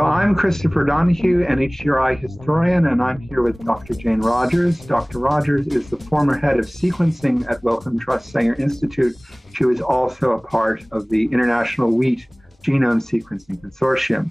So I'm Christopher Donohue, an HGRI historian, and I'm here with Dr. Jane Rogers. Dr. Rogers is the former head of sequencing at Wellcome Trust Sanger Institute. She was also a part of the International Wheat Genome Sequencing Consortium.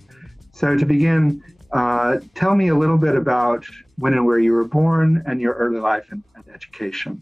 So to begin, uh, tell me a little bit about when and where you were born and your early life and, and education.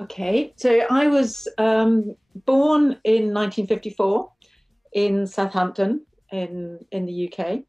Okay, so I was um, born in 1954 in Southampton in, in the UK.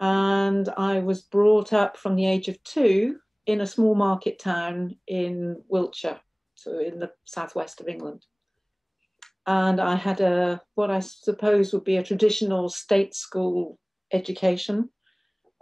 And I was brought up from the age of two in a small market town in Wiltshire, so in the southwest of England. And I had a what I suppose would be a traditional state school education,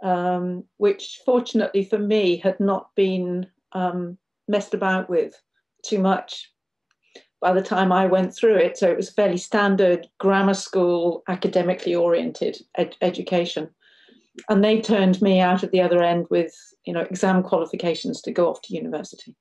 um, which fortunately for me had not been um, messed about with too much by the time I went through it. So it was fairly standard grammar school, academically oriented ed- education. And they turned me out at the other end with, you know, exam qualifications to go off to university.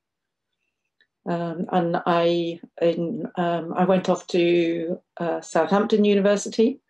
Um, and I, in, um, I went off to uh, Southampton University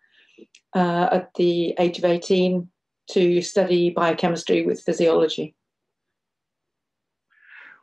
uh, at the age of 18 to study biochemistry with physiology.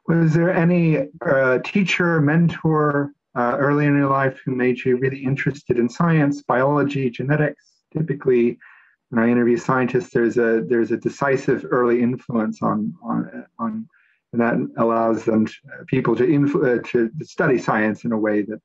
Was there any uh, teacher, mentor, uh, early in your life who made you really interested in science, biology, genetics. Typically, when I interview scientists, there's a there's a decisive early influence on on on and that allows them to, uh, people to influ- uh, to study science in a way that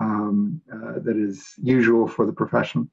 um, uh, that is usual for the profession.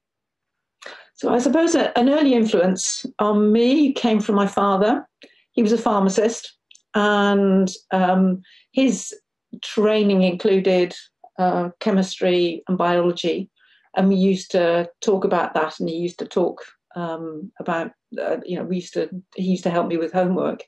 So I suppose an early influence on me came from my father. He was a pharmacist, and um, his training included uh, chemistry and biology, and we used to talk about that. And he used to talk um, about, uh, you know, we used to he used to help me with homework,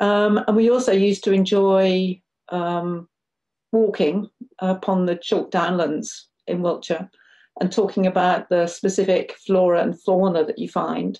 um, and we also used to enjoy um, walking upon the chalk downlands in Wiltshire and talking about the specific flora and fauna that you find.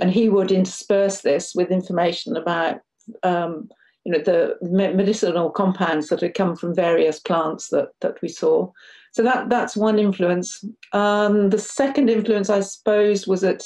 And he would intersperse this with information about um, you know the medicinal compounds that had come from various plants that that we saw. So that that's one influence. Um, the second influence i suppose was at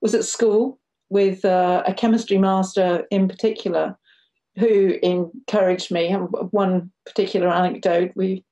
was at school with uh, a chemistry master in particular who encouraged me. One particular anecdote we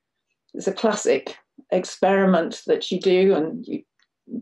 it's a classic experiment that you do and you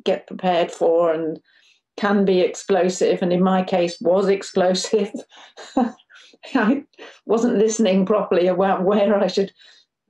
get prepared for and can be explosive. And in my case was explosive I wasn't listening properly about where I should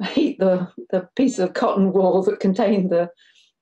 heat the, the piece of cotton wool that contained the,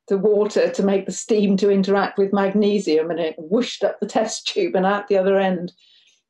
the water to make the steam to interact with magnesium, and it whooshed up the test tube and out the other end.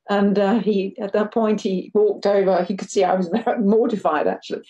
And uh, he, at that point, he walked over. He could see I was mortified actually,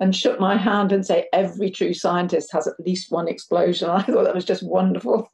and shook my hand and say, "Every true scientist has at least one explosion." I thought that was just wonderful.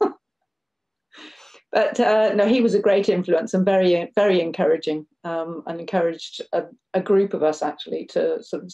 But uh, no, he was a great influence and very, very encouraging, um, and encouraged a, a, group of us actually to sort of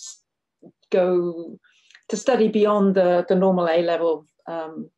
go to study beyond the the normal A level um,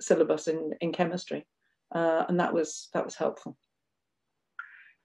syllabus in in chemistry, uh, and that was that was helpful.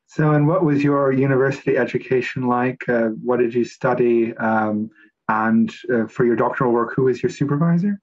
So, and what was your university education like? Uh, what did you study? Um, and uh, for your doctoral work, who was your supervisor?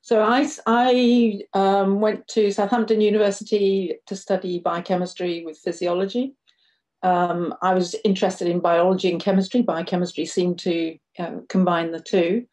So I, I um, went to Southampton University to study biochemistry with physiology. Um, I was interested in biology and chemistry. Biochemistry seemed to uh, combine the two.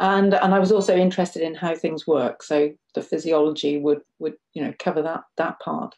And, and I was also interested in how things work. So the physiology would, would you know, cover that, that part.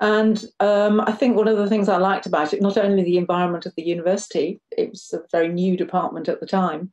And um, I think one of the things I liked about it, not only the environment of the university, it was a very new department at the time,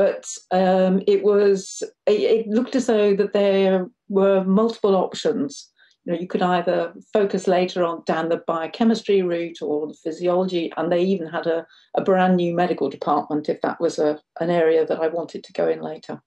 but um, it was it, it, looked as though that there were multiple options. You know, you could either focus later on down the biochemistry route or the physiology, and they even had a, a brand new medical department if that was a, an area that I wanted to go in later.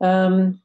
Um,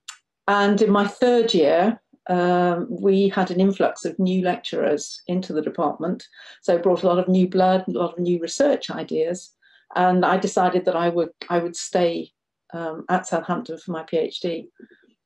and in my third year, um, we had an influx of new lecturers into the department, so brought a lot of new blood, a lot of new research ideas and I decided that I would I would stay um, at Southampton for my PhD,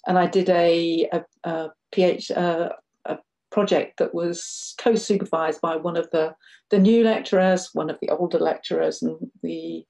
and I did a a, a PhD uh, a project that was co-supervised by one of the the new lecturers, one of the older lecturers, and the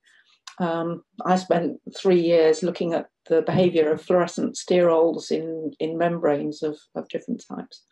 um, I spent three years looking at the behavior of fluorescent sterols in, in membranes of, of different types.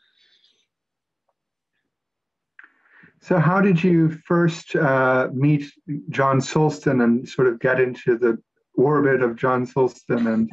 So, how did you first uh, meet John Sulston and sort of get into the orbit of John Sulston and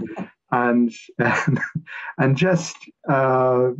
and and, and just uh,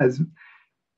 as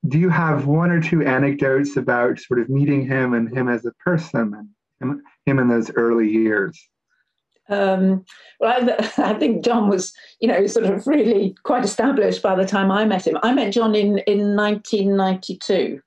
do you have one or two anecdotes about sort of meeting him and him as a person and him, him in those early years? Um, well, I, I, think John was, you know, sort of really quite established by the time I met him. I met John in, in 1992.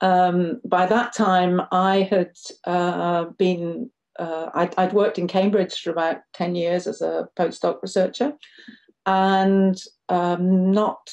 Um, by that time, I had uh, been, uh, I'd, I'd, worked in Cambridge for about 10 years as a postdoc researcher and um, not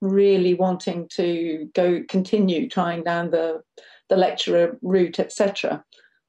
really wanting to go continue trying down the, the lecturer route, etc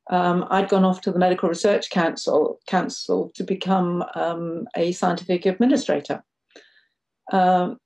um, I'd gone off to the Medical Research Council, Council to become um, a scientific administrator. Um,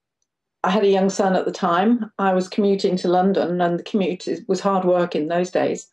I had a young son at the time. I was commuting to London, and the commute was hard work in those days.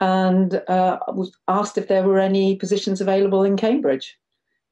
And uh, I was asked if there were any positions available in Cambridge.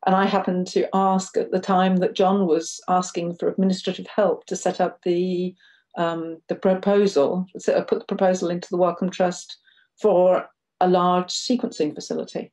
And I happened to ask at the time that John was asking for administrative help to set up the um, the proposal, put the proposal into the Wellcome Trust for a large sequencing facility.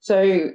So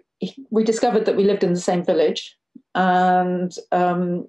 we discovered that we lived in the same village, and um,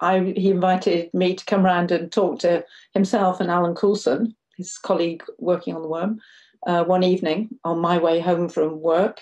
I, he invited me to come around and talk to himself and Alan Coulson, his colleague working on the worm, uh, one evening on my way home from work.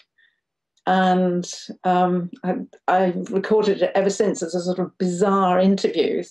And um, I, I recorded it ever since as a sort of bizarre interview.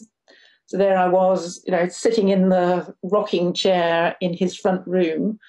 So there I was, you know, sitting in the rocking chair in his front room,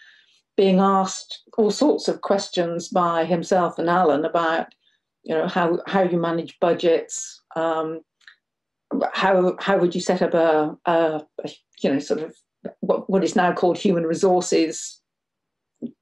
being asked all sorts of questions by himself and Alan about, you know, how how you manage budgets, um, how how would you set up a, a, a, you know sort of what what is now called human resources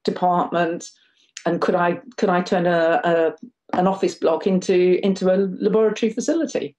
department, and could I could I turn a, a an office block into into a laboratory facility,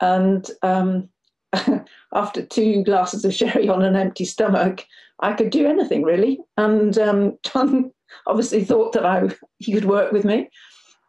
and um, after two glasses of sherry on an empty stomach, I could do anything really. And um, John obviously thought that I he could work with me.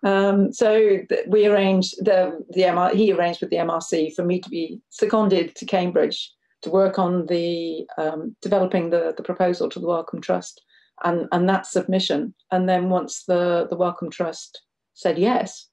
Um, so we arranged the the MR, he arranged with the MRC for me to be seconded to Cambridge to work on the um, developing the, the proposal to the Wellcome Trust and and that submission. And then once the the Wellcome Trust said yes,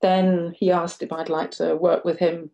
then he asked if I'd like to work with him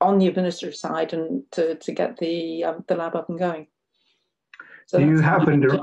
on the administrative side and to, to get the um, the lab up and going. So do you happen to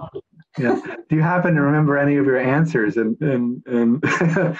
yeah? Do you happen to remember any of your answers and and, and uh,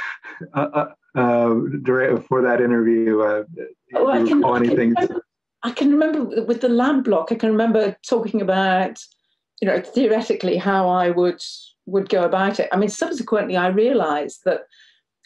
uh, uh, for that interview? Uh, oh, I can, I, can remember, I can remember with the lab block. I can remember talking about you know theoretically how I would would go about it. I mean, subsequently, I realised that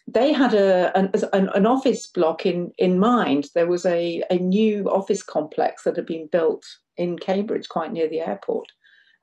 they had a an, an, office block in in mind. There was a, a new office complex that had been built in Cambridge, quite near the airport,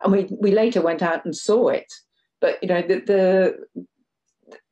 and we we later went out and saw it. But you know the, the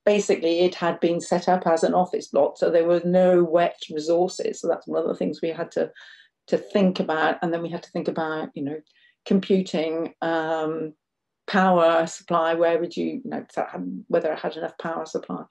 basically it had been set up as an office block, so there were no wet resources. So that's one of the things we had to to think about, and then we had to think about you know computing. Um, power supply where would you, you know whether it had enough power supply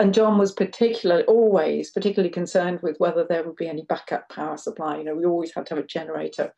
and John was particularly always particularly concerned with whether there would be any backup power supply. You know, we always had to have a generator.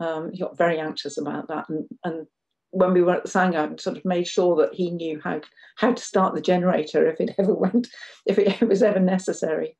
Um, he got very anxious about that, and, and when we were at the Sanger, sort of made sure that he knew how how to start the generator if it ever went, if it was ever necessary.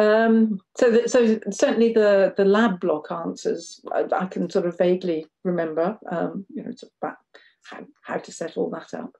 Um, so, that, so certainly the the lab block answers I, I can sort of vaguely remember. Um, you know, about how how to set all that up.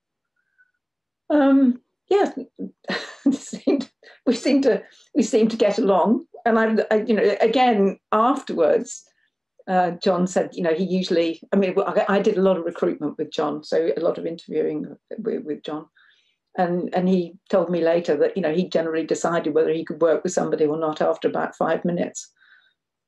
Um, yeah, we seem to we seem to get along. And I, I you know, again afterwards, uh, John said, you know, he usually. I mean, I, I, did a lot of recruitment with John, so a lot of interviewing with, with John, and and he told me later that you know he generally decided whether he could work with somebody or not after about five minutes,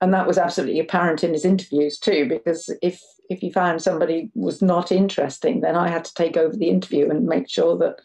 and that was absolutely apparent in his interviews too. Because if if he found somebody was not interesting, then I had to take over the interview and make sure that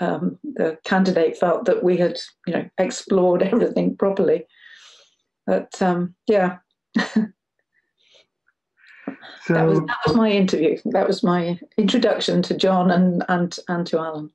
um, the candidate felt that we had, you know, explored everything properly. But um, yeah, so, that was that was my interview. That was my introduction to John and and and to Alan.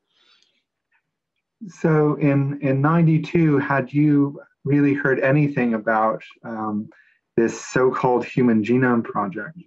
so in in 92 had you really heard anything about um, this so-called human genome project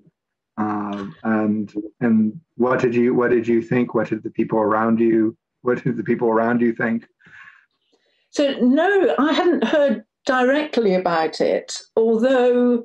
um, and and what did you what did you think what did the people around you what did the people around you think so no i hadn't heard directly about it although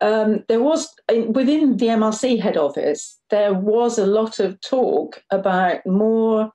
um, there was within the mrc head office there was a lot of talk about more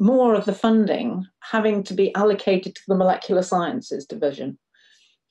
more of the funding having to be allocated to the molecular sciences division.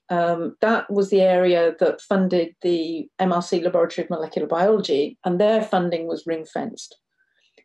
Um, that was the area that funded the MRC Laboratory of Molecular Biology, and their funding was ring fenced.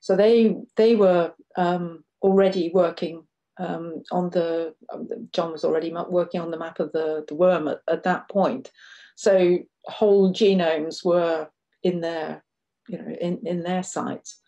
So they they were um, already working um, on the. John was already working on the map of the, the worm at, at that point. So whole genomes were in their, you know, in, in their sights.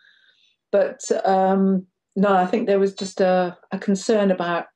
But um, no, I think there was just a, a concern about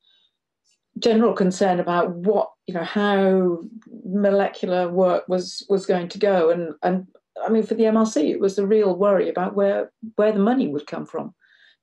general concern about what you know how molecular work was was going to go and and I mean for the MRC it was a real worry about where where the money would come from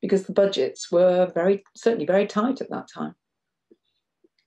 because the budgets were very certainly very tight at that time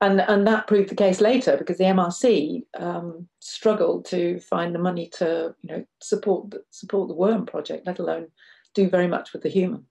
and and that proved the case later because the MRC um, struggled to find the money to you know support support the worm project let alone do very much with the human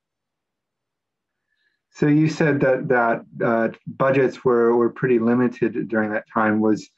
so you said that that uh, budgets were were pretty limited during that time. Was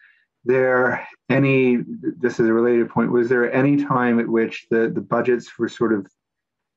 there any? This is a related point. Was there any time at which the the budgets were sort of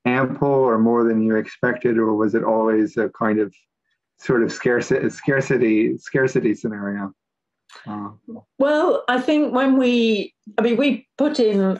ample or more than you expected, or was it always a kind of sort of scarcity scarcity scarcity scenario? Uh, well, I think when we, I mean, we put in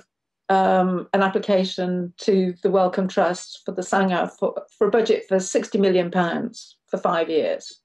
um, an application to the Wellcome Trust for the Sanger for, for a budget for 60 million pounds for five years,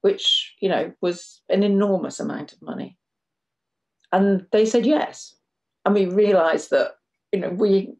which, you know, was an enormous amount of money. And they said yes. And we realized that, you know, we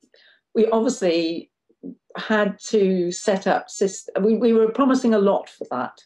we obviously had to set up system. We, we were promising a lot for that.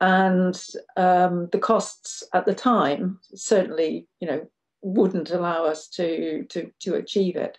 And um, the costs at the time certainly, you know, wouldn't allow us to, to, to achieve it.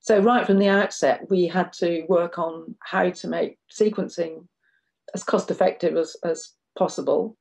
So right from the outset, we had to work on how to make sequencing as cost effective as, as possible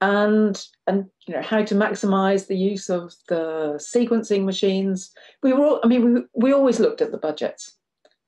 and and you know how to maximize the use of the sequencing machines we were all, i mean we, we always looked at the budgets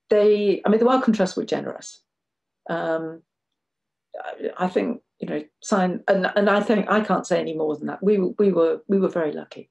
they i mean the wellcome trust were generous um, I, think you know sign and, and i think i can't say any more than that we we were we were very lucky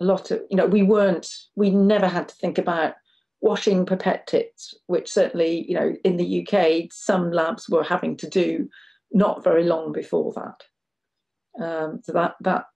a lot of, you know, we weren't, we never had to think about washing pipette tips, which certainly, you know, in the UK, some labs were having to do not very long before that. Um, so that that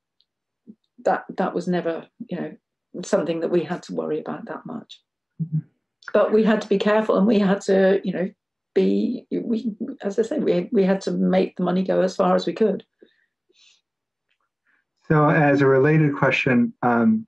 that that was never, you know, something that we had to worry about that much. Mm-hmm. But we had to be careful, and we had to, you know, be we, as I say, we we had to make the money go as far as we could. So, as a related question, um,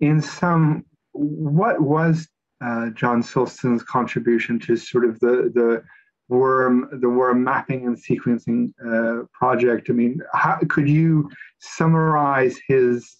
in some, what was uh, John Sulston's contribution to sort of the the worm the worm mapping and sequencing uh, project? I mean, how could you summarize his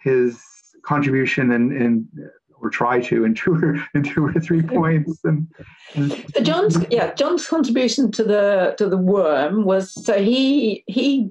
his contribution and and or try to in two or in two or three points and, and so john's yeah john's contribution to the to the worm was so he he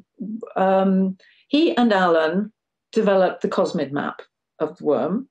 um he and Alan developed the Cosmid map of the worm,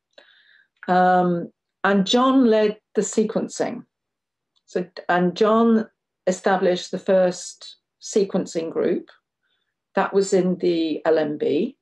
um, and John led the sequencing. So, and John established the first sequencing group. That was in the LMB.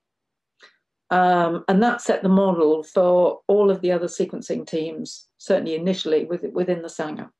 Um, and that set the model for all of the other sequencing teams, certainly initially with, within the Sanger.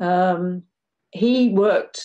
Um, he worked,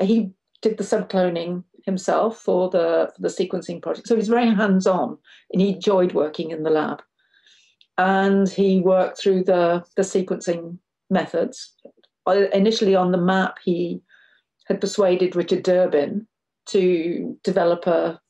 he did the subcloning himself for the for the sequencing project. So he's very hands-on and he enjoyed working in the lab. And he worked through the, the sequencing methods. Uh, initially on the map, he had persuaded Richard Durbin to develop a,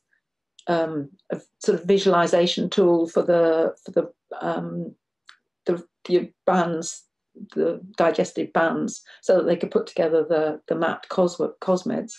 um, a sort of visualization tool for the for the um, the, the bands, the digestive bands, so that they could put together the the mapped cos- cosmids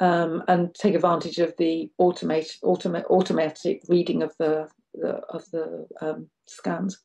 um, and take advantage of the automate, automate, automatic reading of the, the of the um, scans.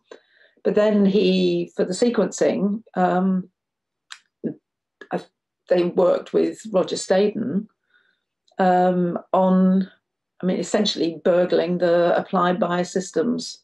But then he, for the sequencing, um, they worked with Roger Staden um, on, I mean, essentially burgling the applied biosystems,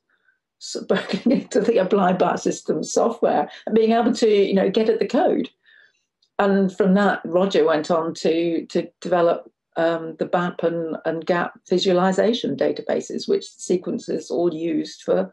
so burgling into the applied biosystems software and being able to, you know, get at the code. And from that, Roger went on to to develop um, the BAP and, and GAP visualization databases, which sequences all used for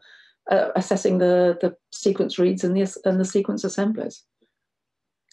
uh, assessing the, the sequence reads and the, and the sequence assemblers.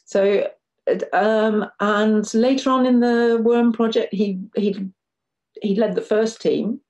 So um, and later on in the Worm project, he he he led the first team.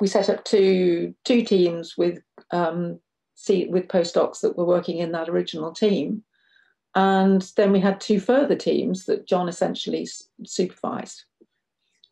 We set up two two teams with um, see, with postdocs that were working in that original team, and then we had two further teams that John essentially supervised.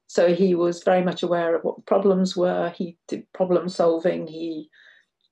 So he was very much aware of what the problems were. He did problem solving. He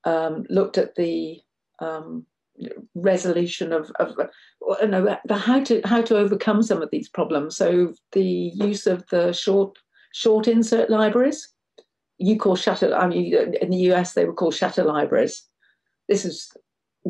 um, looked at the um, resolution of, of you know, the, how to how to overcome some of these problems. So the use of the short short insert libraries, you call shatter. I mean, in the US they were called shatter libraries. This is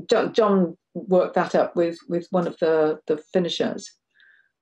John, worked that up with with one of the the finishers,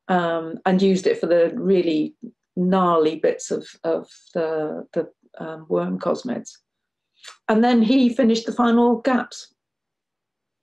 um, and used it for the really gnarly bits of of the the um, worm cosmids. And then he finished the final gaps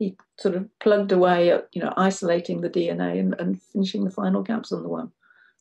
he sort of plugged away at you know isolating the DNA and, and finishing the final gaps on the worm.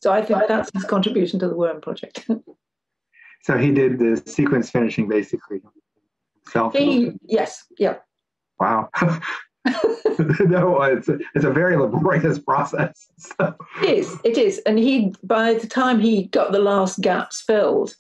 So I think that's his contribution to the worm project. so he did the sequence finishing basically himself. He, yes, yeah. Wow. no, it's a, it's a very laborious process. So. It is. It is, and he by the time he got the last gaps filled,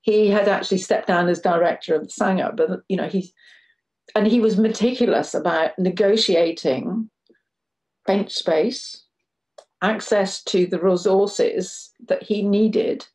he had actually stepped down as director of the Sanger. But you know, he and he was meticulous about negotiating bench space, access to the resources that he needed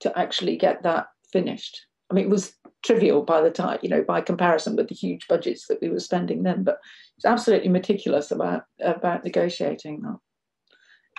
to actually get that finished. I mean, it was trivial by the time, you know, by comparison with the huge budgets that we were spending then, but he's absolutely meticulous about about negotiating that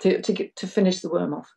to to get to finish the worm off.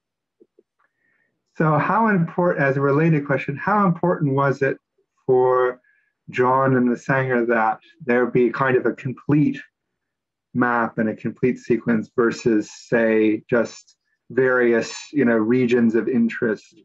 So, how important, as a related question, how important was it for John and the Sanger that there be kind of a complete map and a complete sequence versus, say, just various you know regions of interest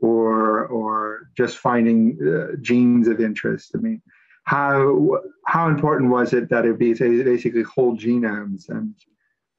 or or just finding uh, genes of interest. I mean, how how important was it that it be basically whole genomes and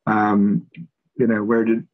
um, you know where did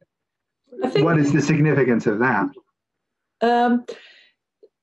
what is the significance of that? Um,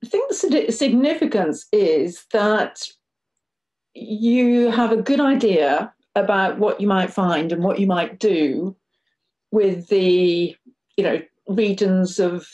I think the significance is that you have a good idea about what you might find and what you might do with the, you know, regions of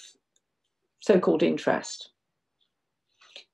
so-called interest.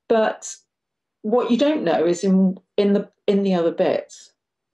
But what you don't know is in in the in the other bits.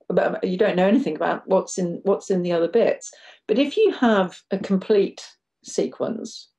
But you don't know anything about what's in what's in the other bits. But if you have a complete sequence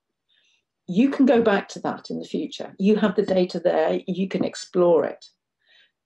you can go back to that in the future. You have the data there, you can explore it.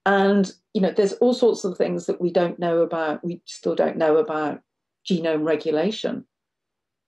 And you know, there's all sorts of things that we don't know about, we still don't know about genome regulation.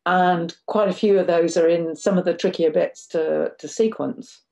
And quite a few of those are in some of the trickier bits to, to sequence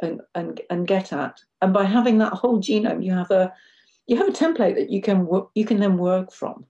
and, and, and get at. And by having that whole genome, you have a you have a template that you can you can then work from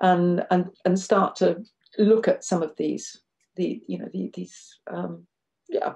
and and and start to look at some of these the you know the, these um, yeah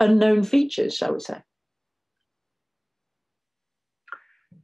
unknown features, shall we say?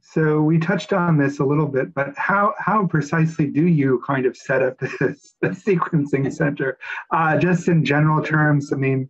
So we touched on this a little bit, but how how precisely do you kind of set up this sequencing center? Uh, just in general terms, I mean,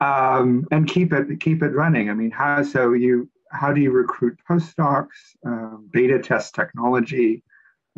um, and keep it keep it running. I mean, how so you how do you recruit postdocs, um, beta test technology,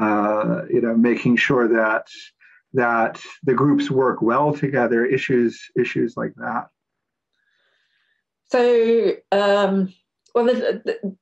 uh, you know, making sure that that the groups work well together, issues issues like that. So, um, well, the, the,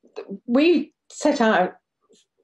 we set out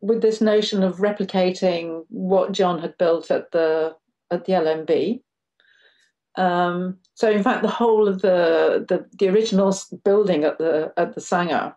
with this notion of replicating what John had built at the at the LMB. Um, so, in fact, the whole of the, the the original building at the at the Sanger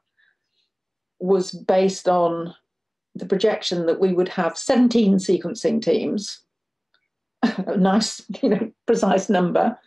was based on the projection that we would have 17 sequencing teams a nice, you know, precise number,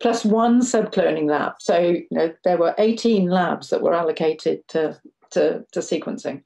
plus one subcloning lab. So you know, there were 18 labs that were allocated to, to, to sequencing.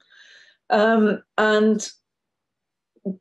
Um, and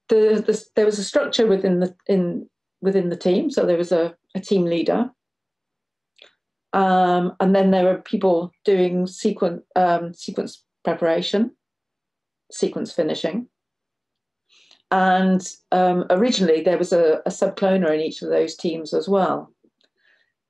the, the, there was a structure within the in within the team. So there was a, a team leader, um, and then there were people doing sequence um, sequence preparation, sequence finishing, and um, originally there was a, a subcloner in each of those teams as well.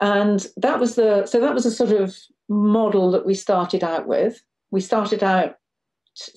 And that was the so that was a sort of model that we started out with. We started out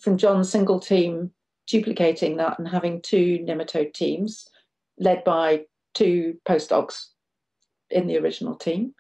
from John's single team duplicating that and having two nematode teams led by two postdocs in the original team.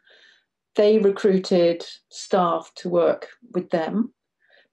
They recruited staff to work with them,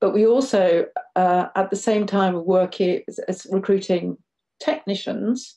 but we also, uh, at the same time of working as recruiting technicians,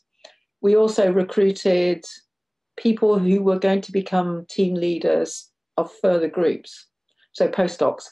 we also recruited people who were going to become team leaders of further groups, so postdocs,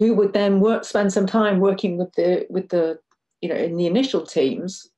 who would then work spend some time working with the with the you know in the initial teams,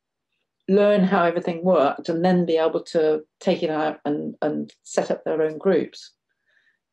learn how everything worked, and then be able to take it out and and set up their own groups.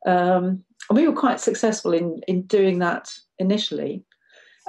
Um, and we were quite successful in in doing that initially.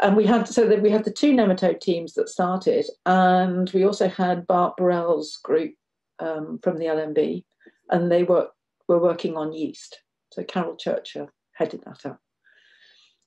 And we had so that we had the two nematode teams that started, and we also had Bart Barrell's group um, from the LMB, and they were were working on yeast. So Carol Churcher headed that up.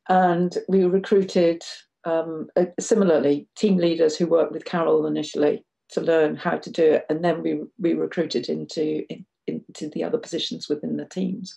And we recruited um, similarly team leaders who worked with Carol initially to learn how to do it, and then we we recruited into in, into the other positions within the teams.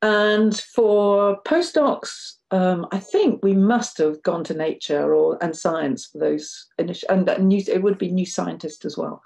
And for postdocs, um, I think we must have gone to nature or and science for those initial, and new, it would be new scientist as well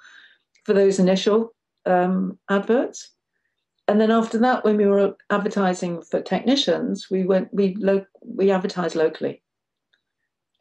for those initial um, adverts. And then after that, when we were advertising for technicians, we went we lo- we advertised locally.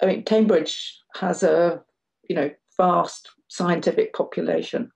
I mean, Cambridge has a you know vast scientific population,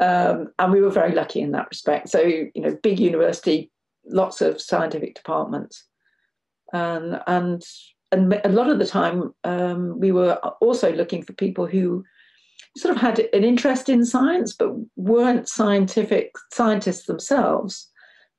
um, and we were very lucky in that respect. So you know, big university, lots of scientific departments, and and and a lot of the time um, we were also looking for people who sort of had an interest in science, but weren't scientific scientists themselves,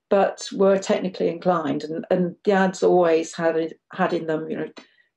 but were technically inclined. And, and the ads always had it had in them, you know,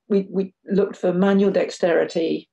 we, we looked for manual dexterity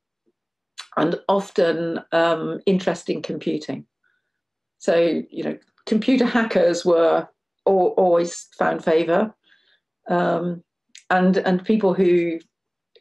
and often um, interest in computing. So, you know, computer hackers were always found favour. Um, and, and people who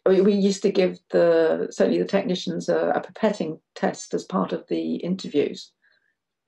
we used to give the certainly the technicians a, a pipetting test as part of the interviews,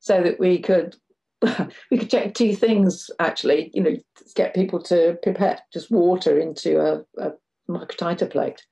so that we could we could check two things actually. You know, get people to pipette just water into a, a microtiter plate.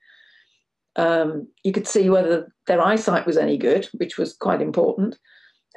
Um, you could see whether their eyesight was any good, which was quite important,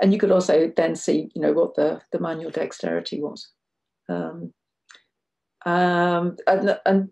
and you could also then see, you know, what the the manual dexterity was. Um, um, and, and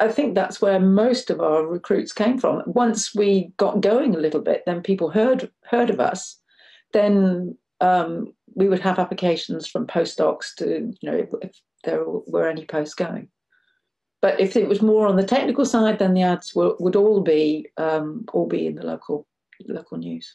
I think that's where most of our recruits came from. Once we got going a little bit, then people heard heard of us. Then um, we would have applications from postdocs to, you know, if, if, there were any posts going. But if it was more on the technical side, then the ads will, would all be um, all be in the local local news.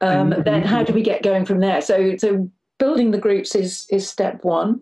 Um, then how do we get going from there? So so building the groups is is step one.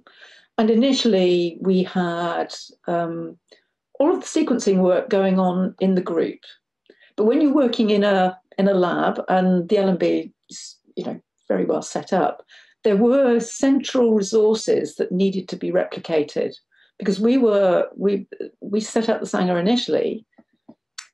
And initially, we had um, all of the sequencing work going on in the group. But when you're working in a in a lab, and the LMB is you know very well set up, there were central resources that needed to be replicated because we were we we set up the Sanger initially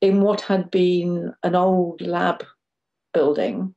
in what had been an old lab building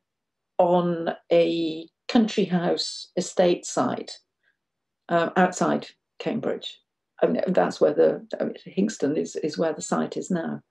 on a country house estate site um, outside Cambridge. I mean, that's where the I mean, Hinxton is, is where the site is now.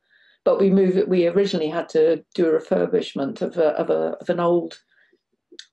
But we moved. We originally had to do a refurbishment of a, of, a, of an old.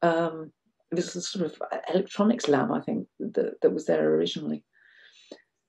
Um, it a sort of electronics lab, I think, that, that was there originally.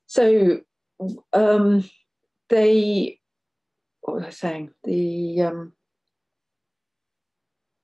So um, they, what was I saying? The um,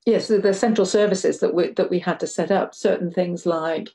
yes, the, the central services that we that we had to set up certain things like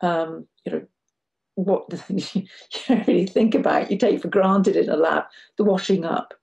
um, you know, what the things you don't really think about, you take for granted in a lab, the washing up,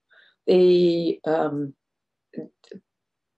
the um,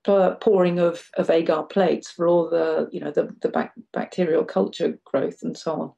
pouring of, of agar plates for all the, you know, the, the bac- bacterial culture growth and so on.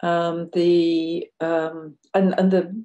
Um, the um, and, and the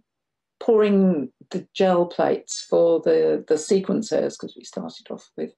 pouring the gel plates for the, the sequencers, because we started off with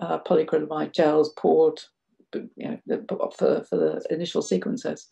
uh, polyacrylamide gels poured you know, for, for the initial sequences.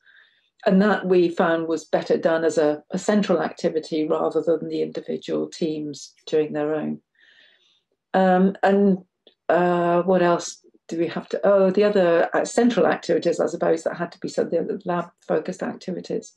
And that we found was better done as a, a central activity rather than the individual teams doing their own. Um, and uh, what else do we have to? Oh, the other central activities, I suppose, that had to be some the lab focused activities.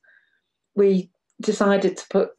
We decided to put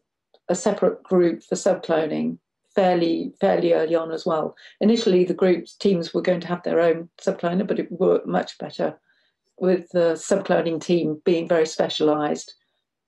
a separate group for subcloning fairly fairly early on as well. Initially, the groups teams were going to have their own subcloner, but it worked much better with the subcloning team being very specialised.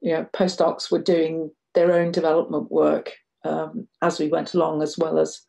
You know, postdocs were doing their own development work um, as we went along, as well as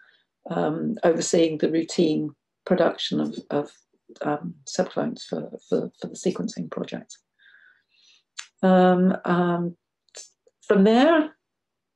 um, overseeing the routine production of, of um, subclones for, for, for, the sequencing project. Um, um, from there,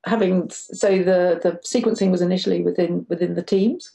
having so the the sequencing was initially within within the teams.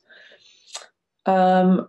Um,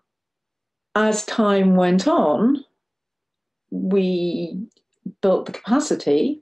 as time went on, we built the capacity.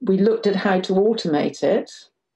We looked at how to automate it.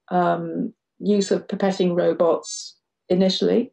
Um, use of pipetting robots initially.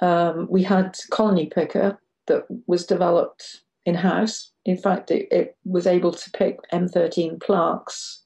Um, we had colony picker that was developed in house. In fact, it, it was able to pick M13 plaques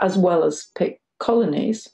as well as pick colonies.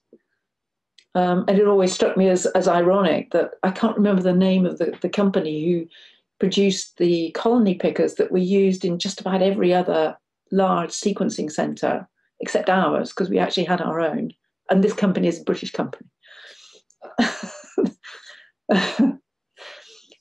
Um, and it always struck me as, as ironic that I can't remember the name of the, the company who produced the colony pickers that were used in just about every other large sequencing center except ours, because we actually had our own. And this company is a British company.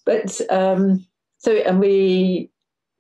but um, so, and we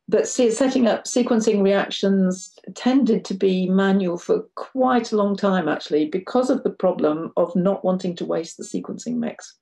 but setting up sequencing reactions tended to be manual for quite a long time, actually, because of the problem of not wanting to waste the sequencing mix.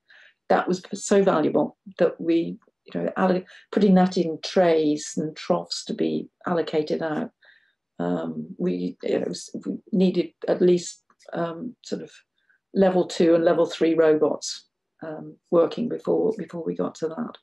That was so valuable that we, you know, putting that in trays and troughs to be allocated out. Um, we, you know, we needed at least um, sort of level two and level three robots um, working before before we got to that.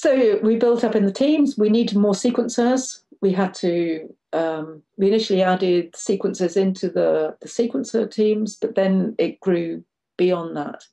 So we built up in the teams. We needed more sequencers. We had to, um, we initially added sequencers into the, the sequencer teams, but then it grew beyond that.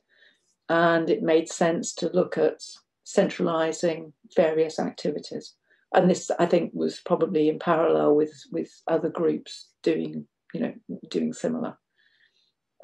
And it made sense to look at centralizing various activities. And this, I think, was probably in parallel with, with other groups doing, you know, doing similar.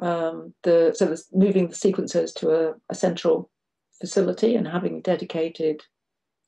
Um, the, so moving the sequencers to a, a central facility and having dedicated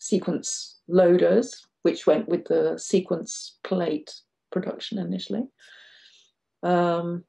sequence loaders, which went with the sequence plate production initially. Um,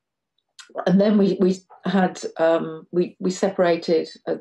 and then we, we had um, we, we separated uh,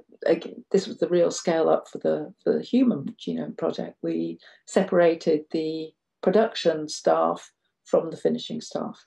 this was the real scale up for the for the human genome project. We separated the production staff from the finishing staff.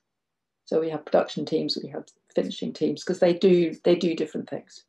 So we have production teams we have finishing teams because they do they do different things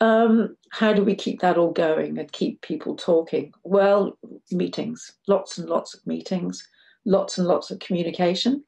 um, how do we keep that all going and keep people talking? Well, meetings, lots and lots of meetings, lots and lots of communication.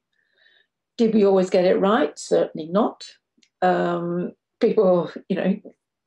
Did we always get it right? Certainly not. Um, people, you know,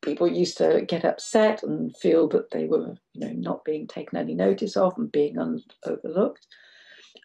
people used to get upset and feel that they were, you know, not being taken any notice of and being un- overlooked.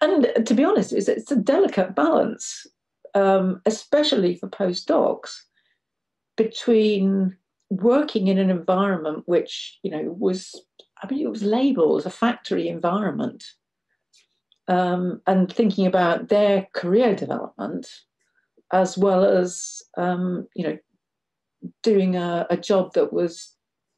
And to be honest, it's, it's a delicate balance, um, especially for postdocs, between working in an environment which you know was I mean it was labeled a factory environment um, and thinking about their career development as well as um, you know doing a, a, job that was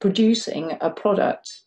producing a product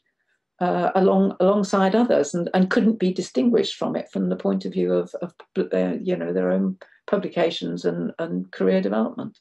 uh, along alongside others and, and couldn't be distinguished from it from the point of view of, of uh, you know their own publications and, and career development.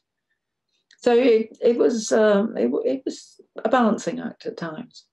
So it, it was um, it, it, was a balancing act at times.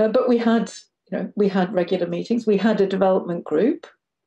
Uh, but we had you know we had regular meetings. We had a development group,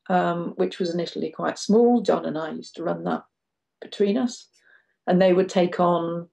um, which was initially quite small. John and I used to run that between us, and they would take on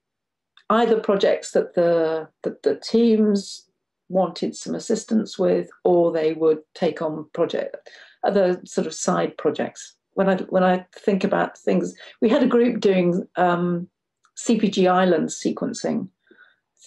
either projects that the that the teams wanted some assistance with, or they would take on project other sort of side projects when I when I think about things, we had a group doing um, CPG island sequencing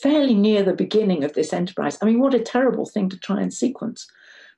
fairly near the beginning of this enterprise. I mean, what a terrible thing to try and sequence,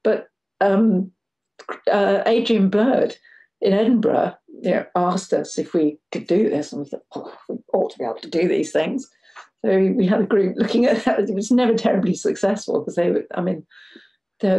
but um, uh, Adrian Bird in Edinburgh you know, asked us if we could do this, and we thought, oh, we ought to be able to do these things. So we had a group looking at that. It was never terribly successful because they were, I mean,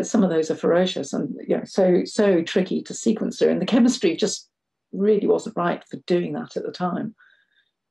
some of those are ferocious and you know, so so tricky to sequence through, and the chemistry just really wasn't right for doing that at the time.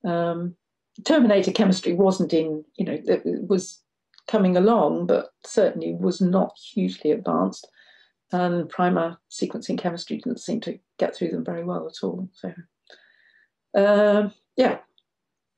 Um, Terminator chemistry wasn't in, you know, it was coming along, but certainly was not hugely advanced. And primer sequencing chemistry didn't seem to get through them very well at all. So, uh, yeah.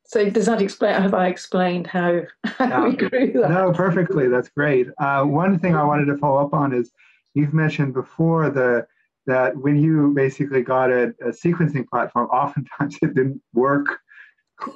So does that explain? Have I explained how, how we grew that? No, perfectly. That's great. Uh, one thing I wanted to follow up on is you've mentioned before the that when you basically got a, a sequencing platform, oftentimes it didn't work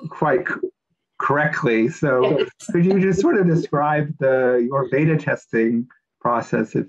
quite correctly. So yes. could you just sort of describe the your beta testing process if,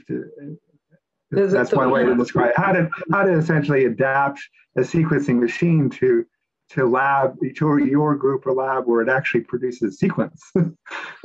if that's one way to describe it. how to how to essentially adapt a sequencing machine to to lab to your group or lab where it actually produces sequence.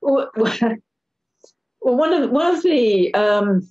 well, one of one of the um,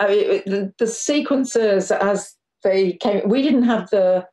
I mean, the, the sequences as they came, we didn't have the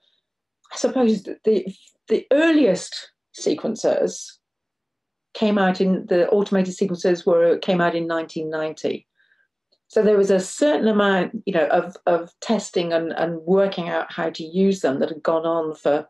I suppose the the earliest sequencers came out in the automated sequencers were came out in 1990. So there was a certain amount, you know, of, of testing and, and working out how to use them that had gone on for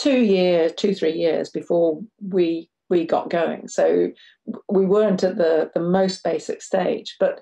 two years, two, three years before we we got going. So we weren't at the, the most basic stage. But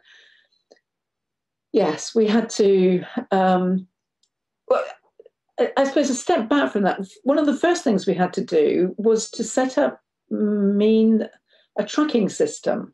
yes, we had to um, well, I suppose a step back from that, one of the first things we had to do was to set up mean a tracking system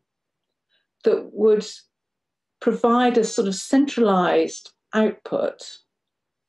that would provide a sort of centralized output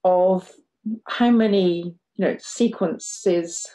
of how many you know sequences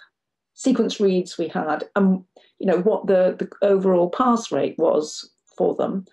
sequence reads we had and you know what the, the overall pass rate was for them.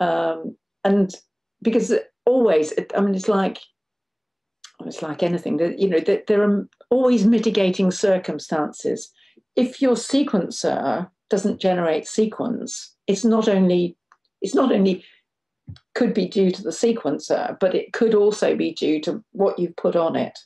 Um, and because always i mean it's like it's like anything that you know that there are always mitigating circumstances. If your sequencer doesn't generate sequence it's not only it's not only could be due to the sequencer but it could also be due to what you've put on it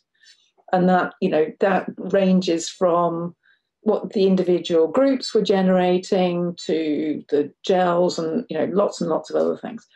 and that you know that ranges from what the individual groups were generating to the gels and you know lots and lots of other things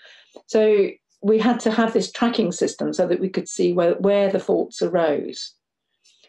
so we had to have this tracking system so that we could see where, where the faults arose.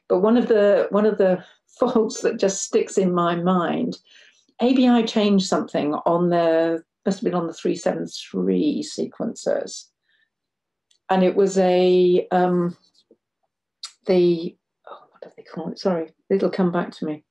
But one of the one of the faults that just sticks in my mind, ABI changed something on the must have been on the 373 sequencers. And it was a um, the oh, what do they call it? Sorry, it'll come back to me.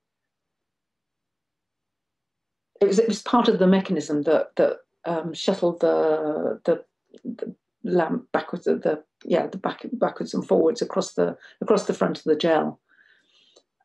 It was it was part of the mechanism that that um, shuttled the the the lamp backwards the yeah the back backwards and forwards across the across the front of the gel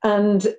and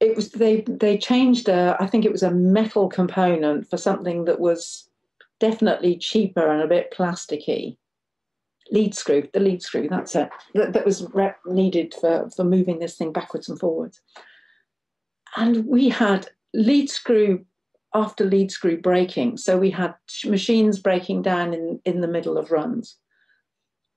it was they they changed a i think it was a metal component for something that was definitely cheaper and a bit plasticky lead screw the lead screw that's it that, that was needed for for moving this thing backwards and forwards and we had lead screw after lead screw breaking. So we had machines breaking down in, in the middle of runs.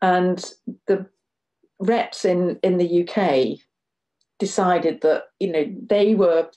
And the reps in, in the UK decided that, you know, they were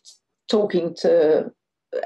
talking to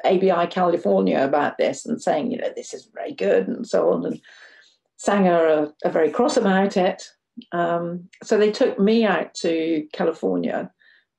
ABI California about this and saying, you know, this is very good and so on. And Sanger are, are very cross about it. Um, so they took me out to California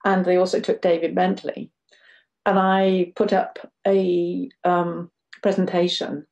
and they also took David Bentley and I put up a um, presentation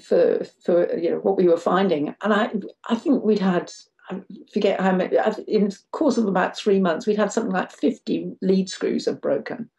for for you know what we were finding, and I I think we'd had I forget how many uh, in the course of about three months we'd had something like fifty lead screws have broken.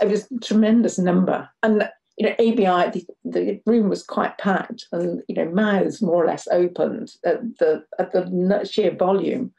It was a tremendous number, and you know ABI the, the room was quite packed, and you know mouths more or less opened at the at the sheer volume.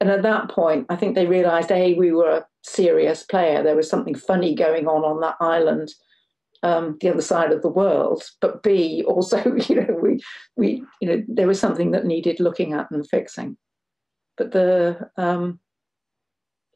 And at that point, I think they realised a we were a serious player. There was something funny going on on that island, um, the other side of the world. But b also, you know, we we you know there was something that needed looking at and fixing. But the um,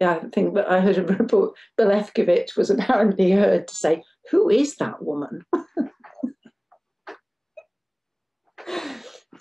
yeah, I think I heard a report. Belefkovich was apparently heard to say, "Who is that woman?"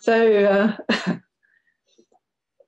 so uh,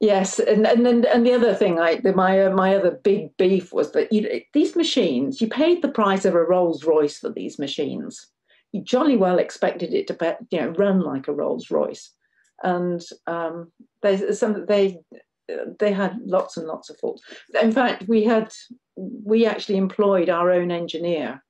yes, and and then and the other thing, I my uh, my other big beef was that you these machines, you paid the price of a Rolls Royce for these machines. You jolly well expected it to you know run like a Rolls Royce, and um, there's some they they had lots and lots of faults. In fact, we had we actually employed our own engineer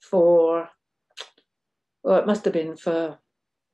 for well, it must have been for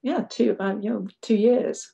yeah two about you know two years,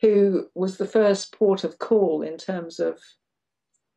who was the first port of call in terms of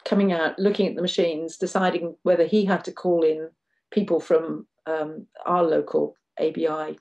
coming out, looking at the machines, deciding whether he had to call in people from um, our local ABI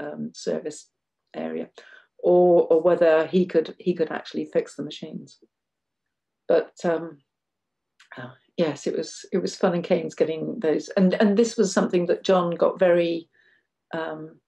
um, service area or or whether he could he could actually fix the machines. But um, uh, yes, it was it was fun and games getting those, and and this was something that John got very um,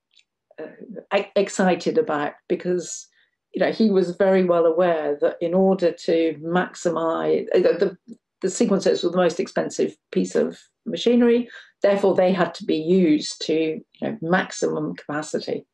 uh, excited about because you know he was very well aware that in order to maximize uh, the the sequencers were the most expensive piece of machinery therefore they had to be used to you know maximum capacity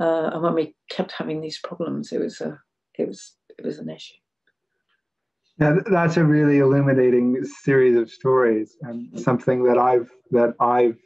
uh, and when we kept having these problems, it was a it was it was an issue. Yeah, that's a really illuminating series of stories, and something that I've that I've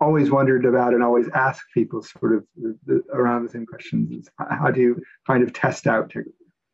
always wondered about and always ask people sort of around the same questions is how do you kind of test out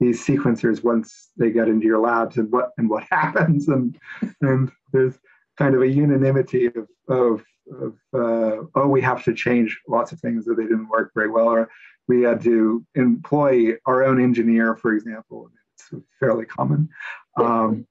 these sequencers once they get into your labs and what and what happens? And and there's kind of a unanimity of, of of uh, oh we have to change lots of things that they didn't work very well or we had to employ our own engineer for example. It's fairly common. Um,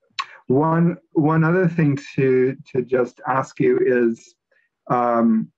one one other thing to to just ask you is um,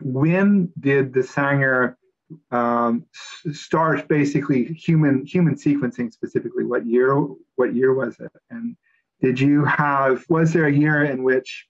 when did the sanger um, start basically human human sequencing specifically. What year what year was it? And did you have was there a year in which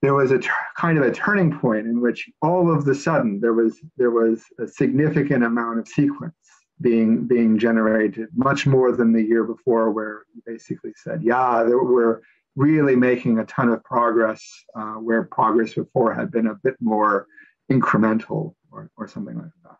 there was a kind of a turning point in which all of the sudden there was there was a significant amount of sequence being being generated much more than the year before where you basically said yeah we're really making a ton of progress uh, where progress before had been a bit more incremental or, or something like that.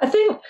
I think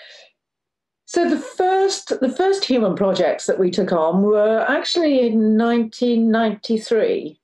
so the first the first human projects that we took on were actually in 1993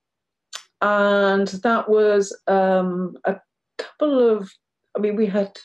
and that was um, a couple of i mean we had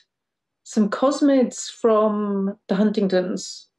some cosmids from the huntington's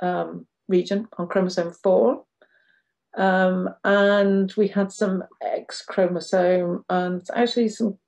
um, region on chromosome 4 um, and we had some x chromosome and actually some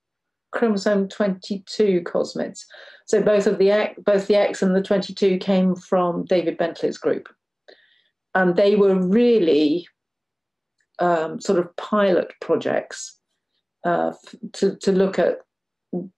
chromosome 22 cosmids so both of the X, both the X and the 22 came from David Bentley's group, and they were really um, sort of pilot projects uh, to to look at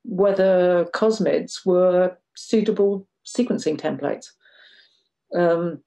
whether cosmids were suitable sequencing templates. Um,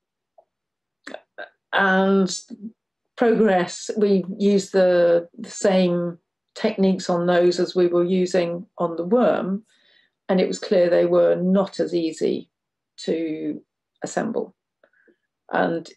and progress, we used the, the same techniques on those as we were using on the worm, and it was clear they were not as easy to assemble. And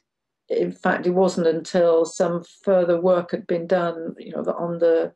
in fact, it wasn't until some further work had been done, you know, on the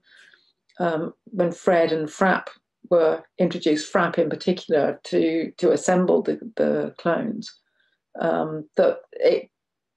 um, when Phred and Phrap were introduced, Phrap in particular, to to assemble the, the clones, um, that it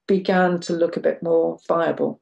began to look a bit more viable.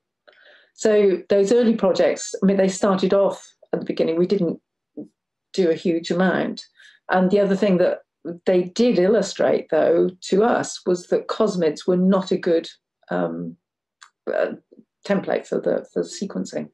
So those early projects, I mean, they started off at the beginning. We didn't do a huge amount, and the other thing that they did illustrate, though, to us was that cosmids were not a good um, uh, template for the for sequencing.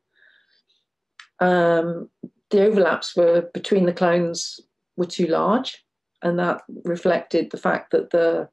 Um, the overlaps were between the clones were too large, and that reflected the fact that the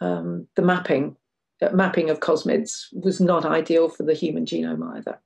um, the mapping mapping of cosmids was not ideal for the human genome either.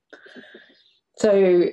So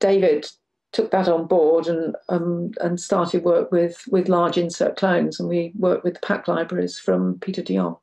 David took that on board and um, and started work with with large insert clones, and we worked with the PAC libraries from Pieter de Jong.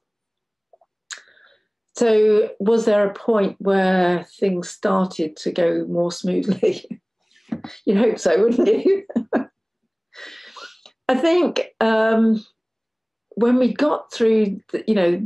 So, was there a point where things started to go more smoothly? You'd hope so, wouldn't you? I think um, when we got through, the, you know,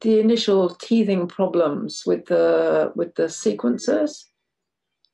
the initial teething problems with the with the sequencers,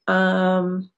um,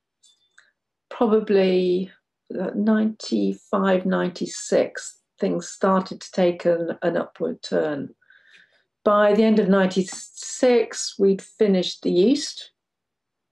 probably 95, 96, things started to take an, an upward turn. By the end of 96, we'd finished the Yeast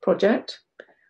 project.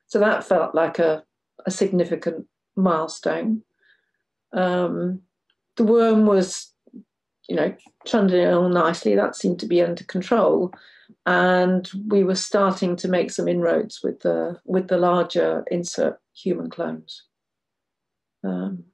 So that felt like a, a significant milestone. Um, the worm was, you know, trundling along nicely. That seemed to be under control, and we were starting to make some inroads with the with the larger insert human clones. Um,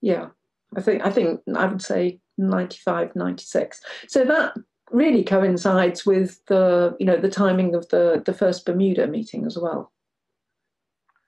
yeah, I think I think I would say 95, 96. So that really coincides with the you know the timing of the the first Bermuda meeting as well.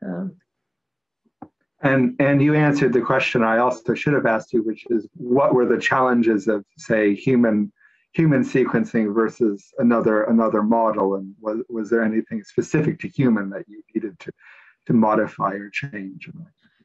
Um, and and you answered the question I also should have asked you, which is what were the challenges of say human human sequencing versus another another model, and was was there anything specific to human that you needed to to modify or change?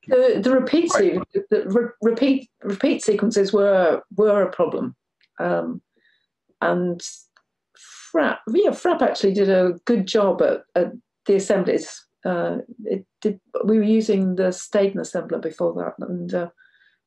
The, the repeat the re, repeat repeat sequences were were a problem, um, and Phrap yeah Phrap actually did a good job at, at the assemblies uh, it did. We were using the Staden assembler before that, and uh,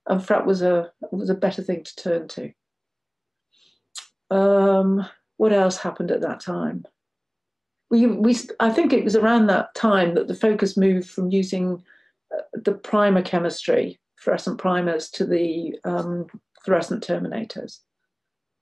and Phrap was a was a better thing to turn to. Um, what else happened at that time? We we I think it was around that time that the focus moved from using uh, the primer chemistry, fluorescent primers, to the um, fluorescent terminators,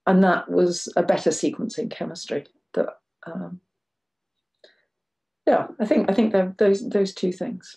and that was a better sequencing chemistry that um, yeah, I think I think those those two things.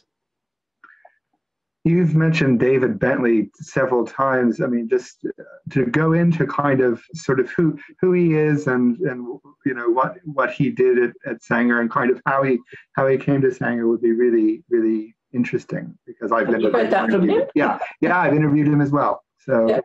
You've mentioned David Bentley several times. I mean, just to go into kind of sort of who who he is and and you know what what he did at, at Sanger and kind of how he how he came to Sanger would be really really interesting because I've been read that from him. Yeah, yeah, I've interviewed him as well. So. Yeah.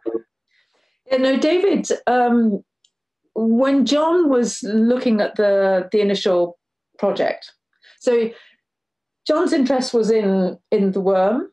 Yeah, no, David. Um, when John was looking at the the initial project, so John's interest was in in the worm.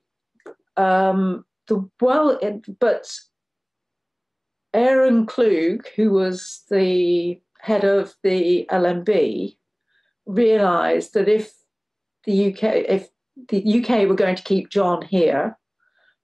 Um, the well, it, but Aaron Klug, who was the head of the LMB, realised that if the UK, if the UK were going to keep John here,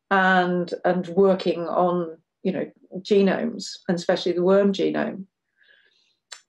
and and working on you know genomes and especially the worm genome,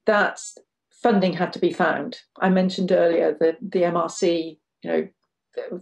that's funding had to be found. I mentioned earlier that the MRC, you know,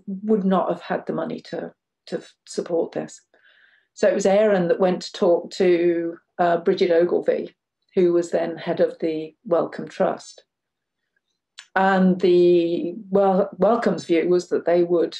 would not have had the money to to support this. So it was Aaron that went to talk to uh, Bridget Ogilvie, who was then head of the Wellcome Trust. And the well, Wellcome's view was that they would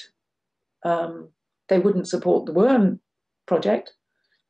um, they wouldn't support the worm project,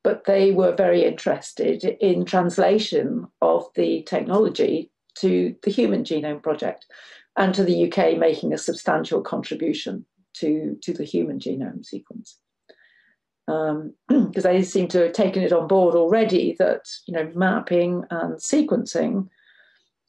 but they were very interested in translation of the technology to the Human Genome Project and to the UK making a substantial contribution to, to the human genome sequence. Because um, they seem to have taken it on board already that you know mapping and sequencing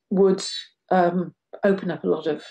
would um, open up a lot of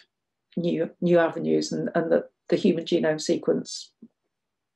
new new avenues and, and that the human genome sequence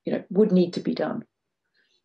you know would need to be done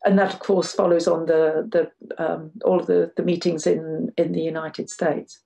and that of course follows on the the um, all of the, the meetings in in the United States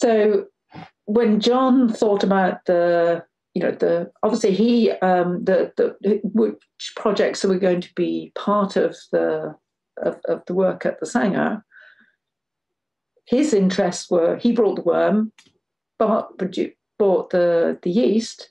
so when John thought about the, you know, the obviously he um, the the which projects were going to be part of the of, of the work at the Sanger, his interests were he brought the worm, bought, bought the the yeast,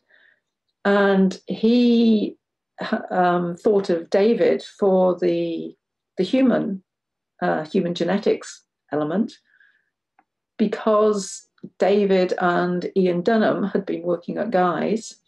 and he um, thought of David for the the human uh, human genetics element because David and Ian Dunham had been working at Guy's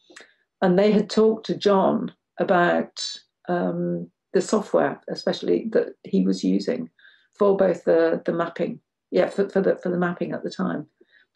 and they had talked to John about um, the software, especially that he was using for both the, the mapping, yeah, for, for, the, for the mapping at the time,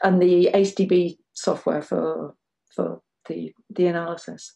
and the ACE-DB software for, for the, the analysis.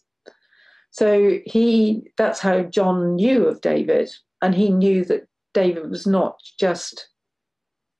So he, that's how John knew of David, and he knew that David was not just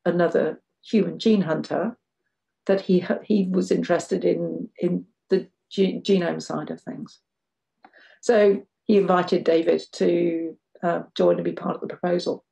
another human gene hunter that he he was interested in in the ge- genome side of things. So he invited David to uh, join and be part of the proposal.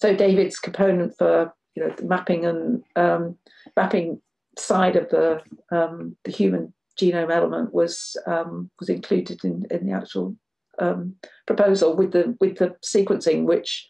So David's component for you know the mapping and um, mapping side of the um, the human genome element was um, was included in, in the actual um, proposal with the with the sequencing, which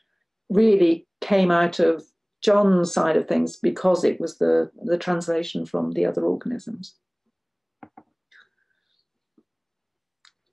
really came out of John's side of things because it was the the translation from the other organisms.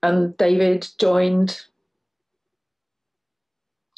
And David joined.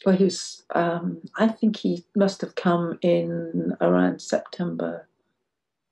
Well, he was. Um, I think he must have come in around September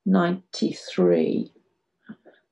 '93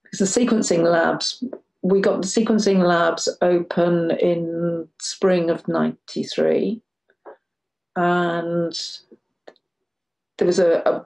because the sequencing labs we got the sequencing labs open in spring of 93 and there was a, a,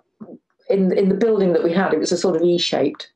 in in the building that we had it was a sort of e-shaped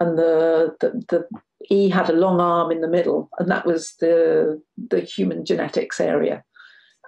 and the, the the e had a long arm in the middle and that was the the human genetics area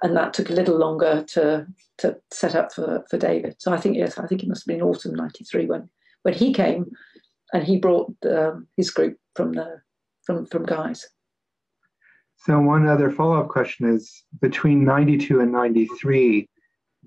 and that took a little longer to to set up for for david so i think yes i think it must have been autumn 93 when when he came and he brought the, um, his group from the from, from Guy's. So one other follow-up question is between 92 and 93,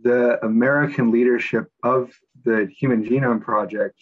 the American leadership of the Human Genome Project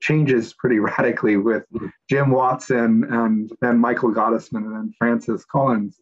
changes pretty radically with Jim Watson and then Michael Gottesman and then Francis Collins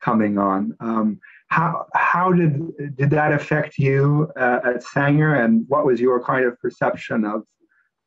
coming on. Um, how how did did that affect you uh, at Sanger, and what was your kind of perception of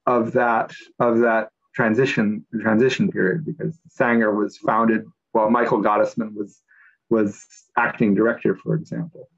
of that of that transition transition period because Sanger was founded while Michael Gottesman was was acting director, for example.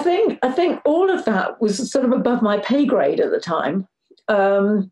I think I think all of that was sort of above my pay grade at the time. Um,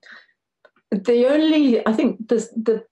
the only I think the the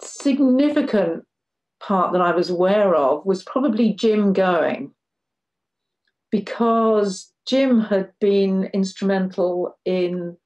significant part that I was aware of was probably Jim going because Jim had been instrumental in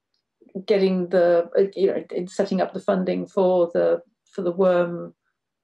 getting the you know in setting up the funding for the for the worm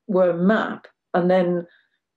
worm map and then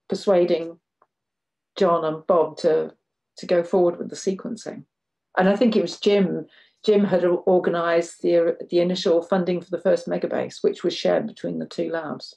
persuading John and Bob to to go forward with the sequencing. And I think it was Jim. Jim had organised the the initial funding for the first megabase, which was shared between the two labs.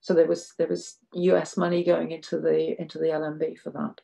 So there was there was US money going into the into the LMB for that.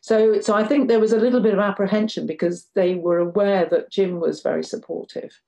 So, so I think there was a little bit of apprehension because they were aware that Jim was very supportive,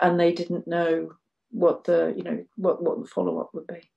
and they didn't know what the you know what what the follow up would be.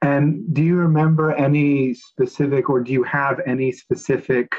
And do you remember any specific, or do you have any specific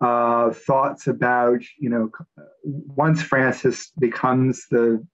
uh, thoughts about you know once Francis becomes the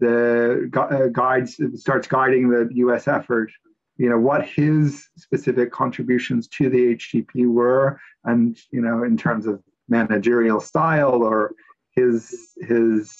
the uh, guides starts guiding the U.S. effort? you know what his specific contributions to the HGP were, and you know in terms of managerial style or his his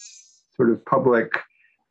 sort of public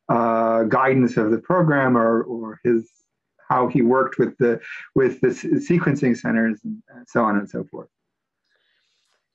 uh, guidance of the program or or his how he worked with the with the sequencing centers and so on and so forth.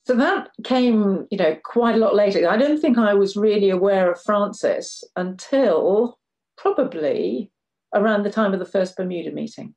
So that came, you know, quite a lot later. I don't think I was really aware of Francis until probably around the time of the first Bermuda meeting.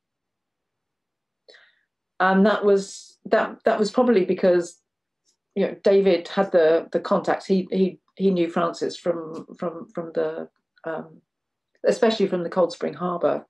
And that was that that was probably because you know David had the the contacts. He he he knew Francis from from from the um, especially from the Cold Spring Harbor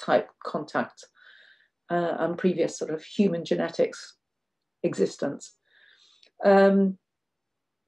type contact uh, and previous sort of human genetics existence. Um,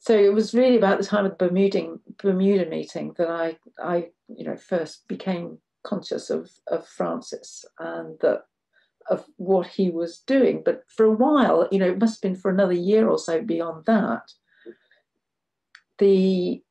so it was really about the time of the Bermuda, meeting that I, I, you know, first became conscious of, of Francis and that of what he was doing. But for a while, you know, it must have been for another year or so beyond that, the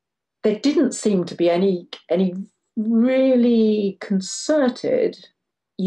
there didn't seem to be any any really concerted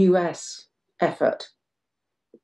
US effort.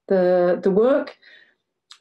The the work,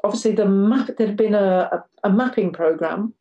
obviously the map there had been a, a, a mapping program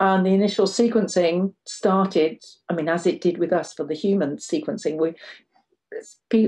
and the initial sequencing started i mean as it did with us for the human sequencing we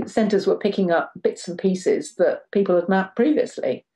centers were picking up bits and pieces that people had mapped previously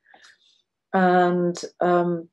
and um,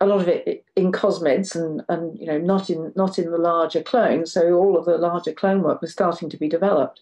a lot of it in cosmids and, and you know not in not in the larger clone so all of the larger clone work was starting to be developed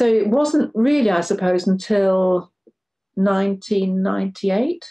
so it wasn't really i suppose until 1998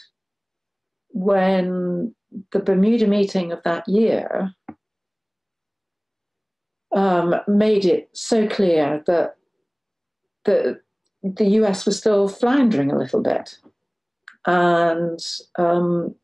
when the Bermuda meeting of that year um, made it so clear that the, the US was still floundering a little bit. And um,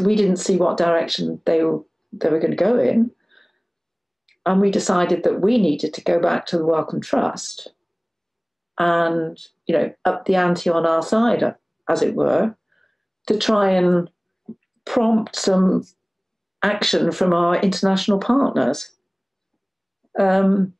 we didn't see what direction they were they were going to go in, and we decided that we needed to go back to the Wellcome Trust and you know up the ante on our side, as it were, to try and prompt some action from our international partners. Um,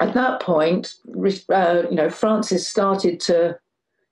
at that point, uh, you know, Francis started to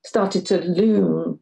started to loom,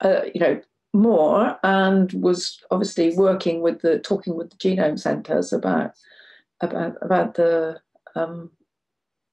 uh, you know, more, and was obviously working with the talking with the genome centres about about about the um,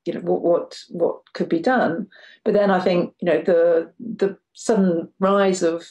you know what what what could be done. But then I think you know the the sudden rise of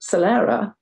Celera,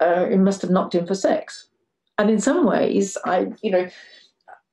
uh, it must have knocked him for six. And in some ways, I you know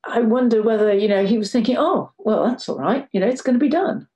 I wonder whether you know he was thinking, oh well, that's all right. You know, it's going to be done,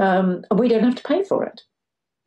um, and we don't have to pay for it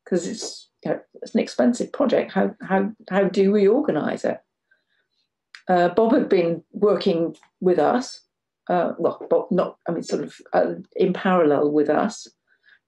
because it's you know, it's an expensive project. How how how do we organise it? Uh, Bob had been working with us, uh, well, Bob not I mean sort of uh, in parallel with us,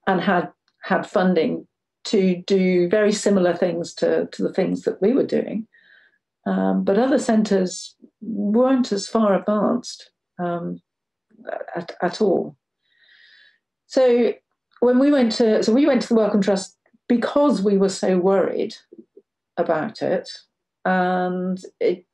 and had had funding to do very similar things to to the things that we were doing. Um, but other centres weren't as far advanced um, at, at all. So when we went to, so we went to the Wellcome Trust because we were so worried about it, and it,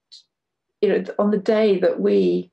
you know, on the day that we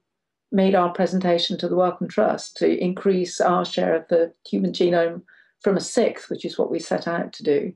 made our presentation to the Wellcome Trust to increase our share of the human genome from a sixth, which is what we set out to do,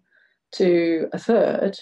to a third,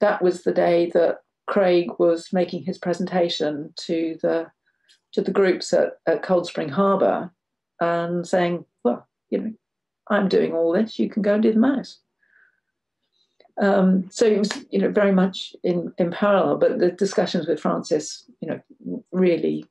that was the day that Craig was making his presentation to the to the groups at, at Cold Spring Harbour and saying, well, you know, I'm doing all this, you can go and do the mouse. Um, so it was, you know, very much in, in parallel, but the discussions with Francis, you know, really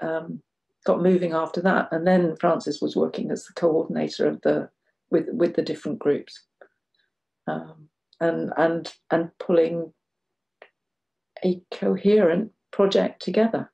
um, got moving after that. And then Francis was working as the coordinator of the with with the different groups. Um, and and and pulling a coherent project together.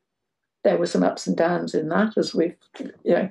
There were some ups and downs in that, as we've you know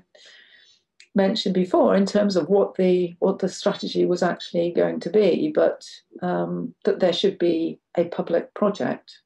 mentioned before, in terms of what the what the strategy was actually going to be, but um, that there should be a public project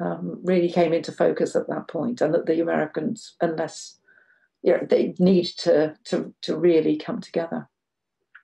um, really came into focus at that point, and that the Americans, unless you know, they need to to to really come together.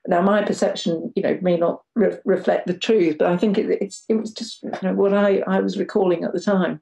Now, my perception, you know, may not re- reflect the truth, but I think it, it's it was just you know what I, I was recalling at the time.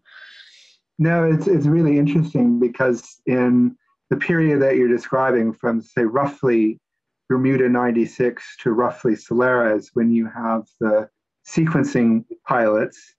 No, it's it's really interesting because in the period that you're describing, from say roughly Bermuda 96 to roughly Celera, is when you have the sequencing pilots,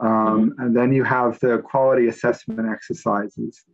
um, mm-hmm. and then you have the quality assessment exercises,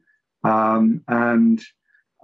um, and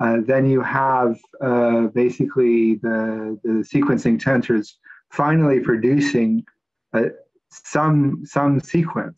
uh, then you have uh, basically the, the sequencing centers finally producing uh, some some sequence.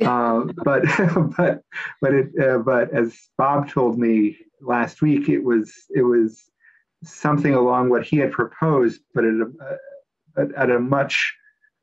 Uh, but but but it uh, but as Bob told me last week, it was it was something along what he had proposed, but at a, at a much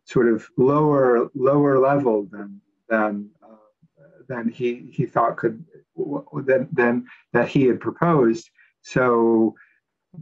sort of lower lower level than than than he he thought could than than that he had proposed. So,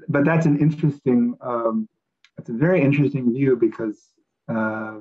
but that's an interesting um, that's a very interesting view because uh,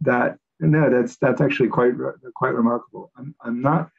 that no that's that's actually quite quite remarkable. I'm I'm not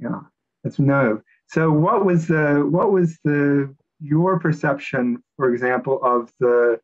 yeah that's no. So what was the what was the your perception, for example, of the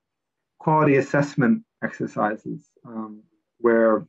quality assessment exercises um, where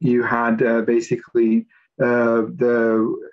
you had uh, basically uh, the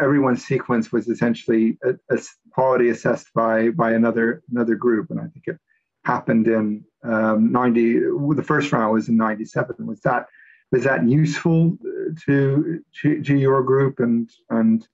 everyone's sequence was essentially a, a quality assessed by by another another group, and I think it happened in um, 90. The first round was in 97. Was that was that useful to to, to your group, and and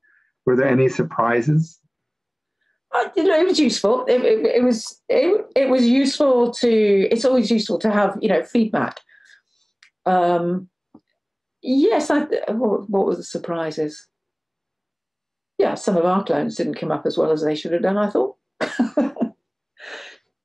were there any surprises? Uh, you know, it was useful. It, it, it was it, it was useful to. It's always useful to have you know feedback. Um, Yes, I, what, what were the surprises? Yeah, some of our clones didn't come up as well as they should have done. I thought,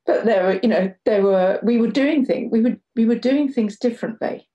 there were, you know, there were. We were doing things. We were we were doing things differently,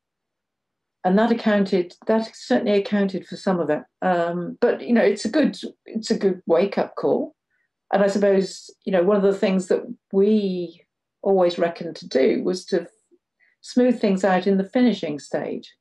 and that accounted. That certainly accounted for some of it. Um, but you know, it's a good it's a good wake up call, and I suppose you know one of the things that we always reckoned to do was to smooth things out in the finishing stage.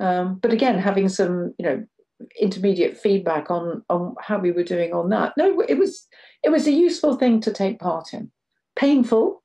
Um, but again, having some, you know, intermediate feedback on on how we were doing on that. No, it was it was a useful thing to take part in. Painful,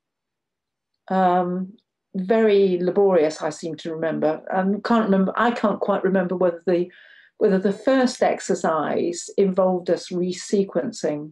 um, very laborious. I seem to remember, and can't remember. I can't quite remember whether the whether the first exercise involved us resequencing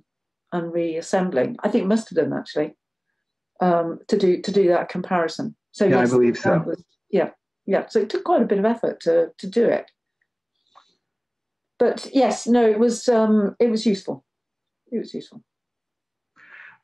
and reassembling. I think it must have done actually um, to do to do that comparison. So yeah, yes, I believe so. Was, yeah, yeah. So it took quite a bit of effort to to do it. But yes, no, it was um, it was useful. It was useful.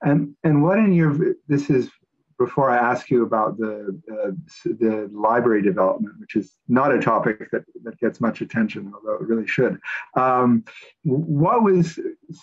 And and what in your this is before I ask you about the uh, the library development, which is not a topic that, that gets much attention, although it really should. Um, what was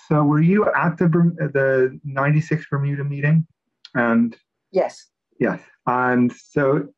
so? Were you at the the '96 Bermuda meeting? And yes, yes, and so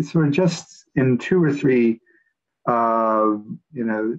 sort of just in two or three, uh, you know,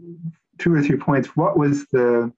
two or three points. What was the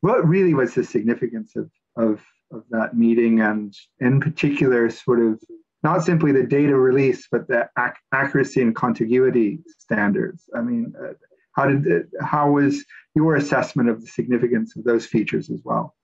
what really was the significance of of of that meeting, and in particular, sort of not simply the data release, but the ac- accuracy and contiguity standards. I mean, uh, how did it, how was your assessment of the significance of those features as well?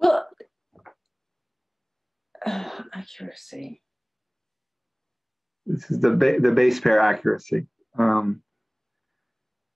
Well, uh, accuracy. This is the ba- the base pair accuracy. Um,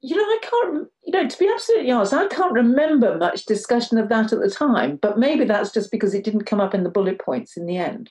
you know, I can't, you know, to be absolutely honest, I can't remember much discussion of that at the time, but maybe that's just because it didn't come up in the bullet points in the end.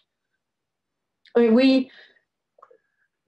I mean, we,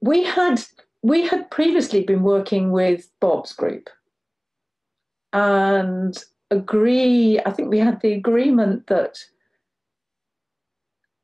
we had, we had previously been working with Bob's group and agree, I think we had the agreement that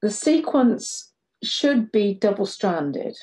the sequence should be double stranded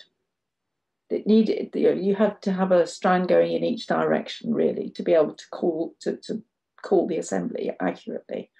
it needed you, had to have a strand going in each direction really to be able to call to, to call the assembly accurately.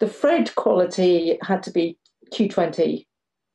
The Phred quality had to be Q20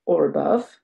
or above,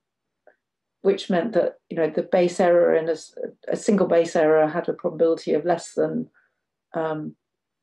which meant that you know the base error in a, a single base error had a probability of less than um,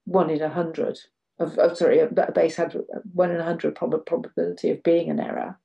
one in a hundred. Of, of, sorry, a base had one in a hundred prob- probability of being an error.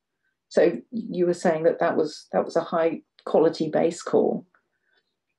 So you were saying that that was that was a high quality base call.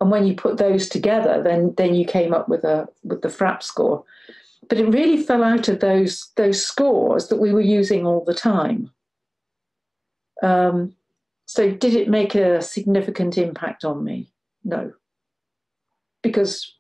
And when you put those together, then then you came up with a with the Phrap score. But it really fell out of those those scores that we were using all the time. Um, so did it make a significant impact on me? No. Because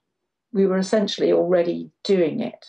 we were essentially already doing it.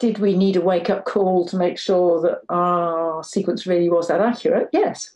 Did we need a wake up call to make sure that our sequence really was that accurate? Yes.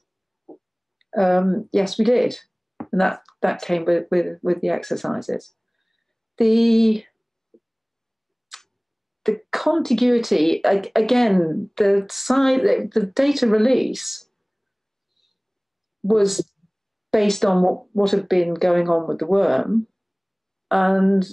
Um, yes, we did, and that that came with with, with the exercises. The the contiguity again, the side the data release was based on what, what had been going on with the worm, and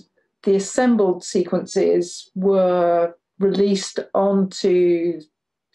the assembled sequences were released onto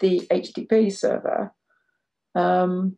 the HTTP server. Um,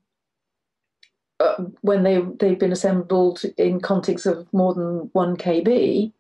uh, when they they've been assembled in contigs of more than one kb,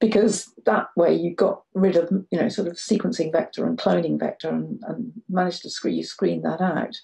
because that way you got rid of you know sort of sequencing vector and cloning vector and, and managed to screen screen that out.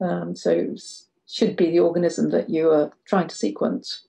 Um, so should be the organism that you are trying to sequence.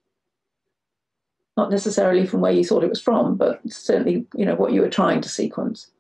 Not necessarily from where you thought it was from, but certainly you know what you were trying to sequence.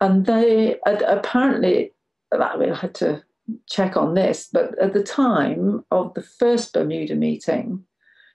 And they apparently that I had to check on this, but at the time of the first Bermuda meeting,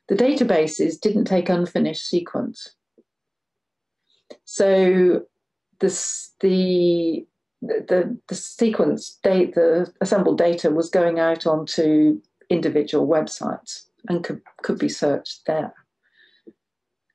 the databases didn't take unfinished sequence. So the, the, the sequence date, the assembled data was going out onto individual websites and could, could be searched there.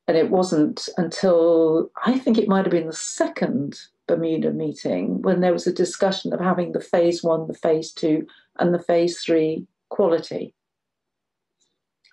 And it wasn't until I think it might have been the second Bermuda meeting when there was a discussion of having the phase one, the phase two, and the phase three quality.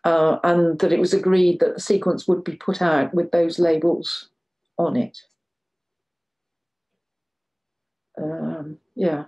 Uh, and that it was agreed that the sequence would be put out with those labels on it. Um, yeah.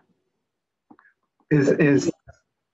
Is is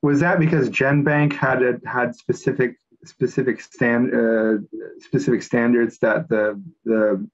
was that because GenBank had a, had specific specific stand uh, specific standards that the the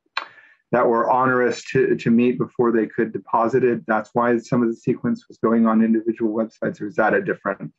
that were onerous to, to meet before they could deposit it. That's why some of the sequence was going on individual websites, or is that a different?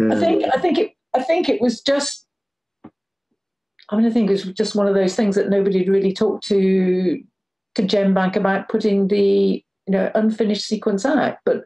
Uh, I think I think it I think it was just I mean I think it was just one of those things that nobody really talked to to GenBank about putting the you know unfinished sequence out. But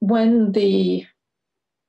when the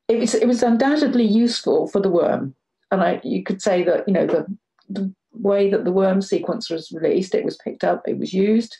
it was it was undoubtedly useful for the worm, and I you could say that you know the the way that the worm sequence was released, it was picked up, it was used,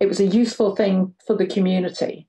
it was a useful thing for the community.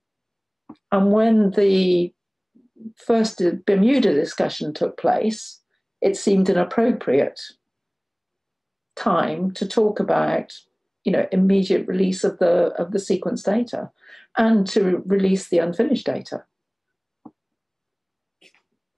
And when the first Bermuda discussion took place, it seemed an appropriate time to talk about you know immediate release of the of the sequence data and to release the unfinished data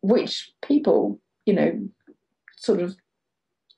which people you know sort of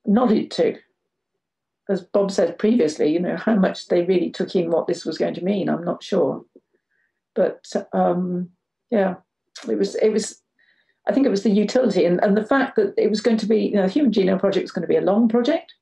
nodded to as bob said previously you know how much they really took in what this was going to mean i'm not sure. But um yeah it was it was i think it was the utility and, and the fact that it was going to be you know the human genome project was going to be a long project.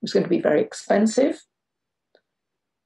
It was going to be very expensive.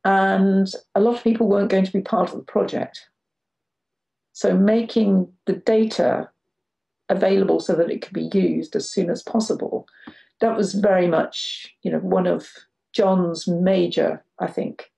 And a lot of people weren't going to be part of the project. So making the data available so that it could be used as soon as possible, that was very much, you know, one of John's major, I think,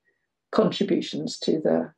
contributions to the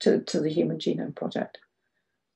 to, to the Human Genome Project.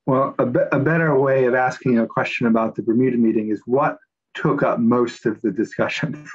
Well, a, be- a better way of asking a question about the Bermuda meeting is what took up most of the discussion.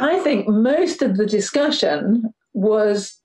I think most of the discussion was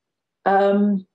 um,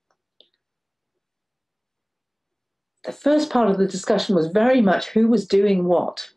the first part of the discussion was very much who was doing what.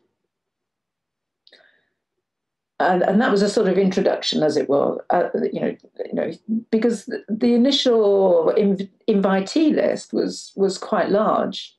And, and that was a sort of introduction, as it were, uh, you know, you know, because the, initial inv- invitee list was was quite large,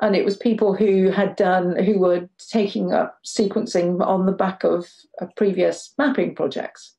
and it was people who had done who were taking up sequencing on the back of, of previous mapping projects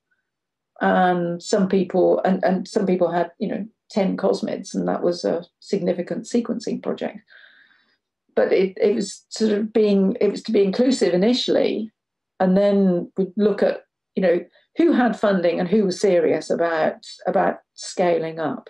and some people and, and some people had you know 10 cosmids and that was a significant sequencing project. But it, it was sort of being it was to be inclusive initially and then we'd look at you know who had funding and who was serious about about scaling up.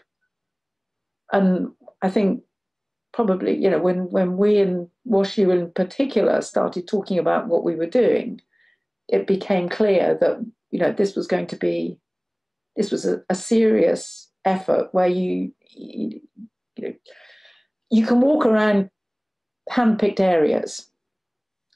And i think probably, you know, when, when we in WashU in particular started talking about what we were doing, it became clear that, you know, this was going to be, this was a, a serious effort where you, you, you know, you can walk around hand-picked areas,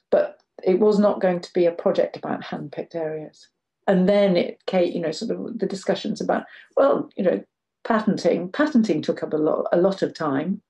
but it was not going to be a project about hand-picked areas. And then it came, you know, sort of the discussions about, well, you know, patenting. Patenting took up a lot, a lot of time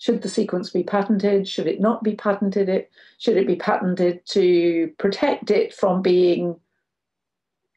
should the sequence be patented? Should it not be patented? It should it be patented to protect it from being,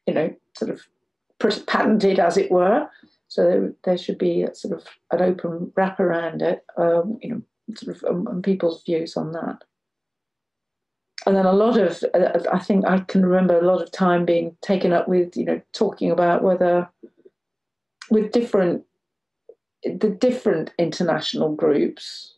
you know, sort of patented as it were? So there should be sort of an open wrap around it, um, you know, sort of um, people's views on that. And then a lot of, uh, I think I can remember a lot of time being taken up with, you know, talking about whether with different the different international groups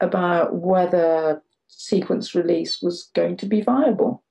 about whether sequence release was going to be viable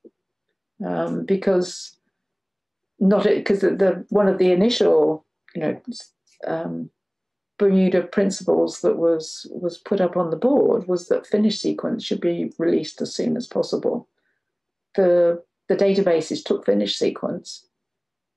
um, because not because the, the, one of the initial you know um, Bermuda principles that was was put up on the board was that finished sequence should be released as soon as possible. The the databases took finished sequence,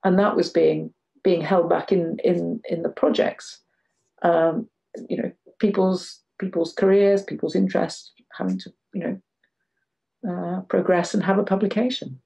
and that was being being held back in in in the projects um, you know, people's people's careers, people's interests, having to, you know, uh, progress and have a publication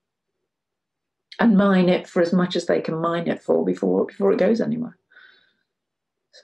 and mine it for as much as they can mine it for before before it goes anywhere.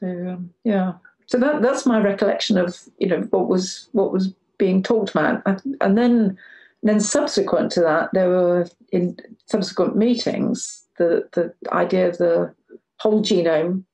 So um, yeah, so that that's my recollection of you know what was what was being talked about, and then then subsequent to that, there were in subsequent meetings the the idea of the whole genome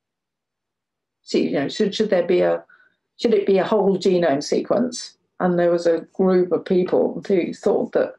see, you know, should, should there be a, should it be a whole genome sequence? And there was a group of people who thought that,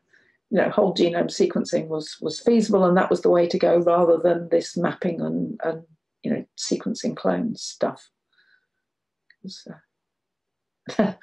you know, whole genome sequencing was was feasible and that was the way to go rather than this mapping and, and you know, sequencing clones stuff. So,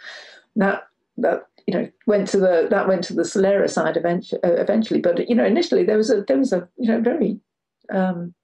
that that you know went to the that went to the Celera side eventually, eventually. But you know initially there was a there was a you know very um,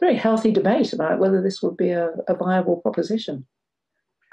very healthy debate about whether this would be a, a viable proposition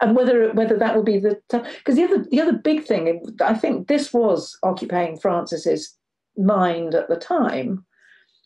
and whether whether that would be the time because the other the other big thing I think this was occupying Francis's mind at the time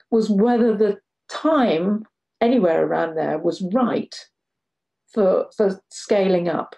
was whether the time anywhere around there was right for for scaling up.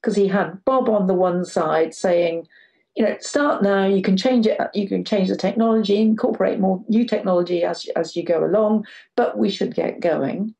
Because he had Bob on the one side saying you know start now you can change it you can change the technology incorporate more new technology as as you go along but we should get going.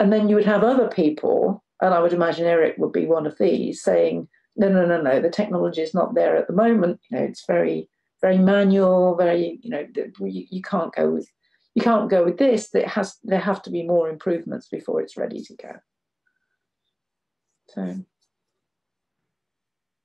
And then you would have other people and I would imagine Eric would be one of these saying, no, no, no, no, the technology is not there at the moment. You know, it's very, very manual, very, you know, you, you can't go with, you can't go with this. There has, there have to be more improvements before it's ready to go. So.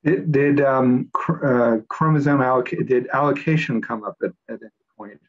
Did, did um, uh, chromosome alloc- did allocation come up at, at any point?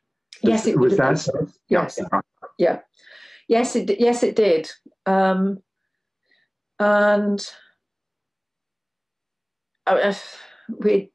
yes, it was that. Yes, yeah. yeah, yes, it yes it did. Um, and uh, we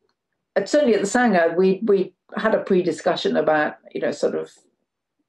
certainly at the Sanger we we had a pre-discussion about you know sort of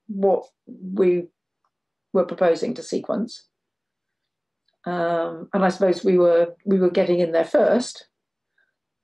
what we were proposing to sequence, um, and I suppose we were we were getting in there first.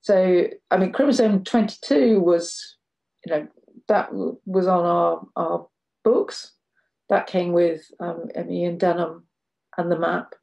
So I mean, chromosome twenty two was you know that was on our our books. That came with um, Ian Dunham and the map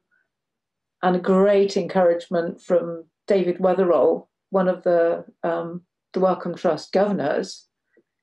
and a great encouragement from David Weatherall, one of the um, the Wellcome Trust governors.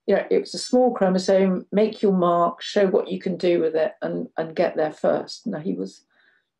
You know, it was a small chromosome. Make your mark, show what you can do with it, and and get there first. Now he was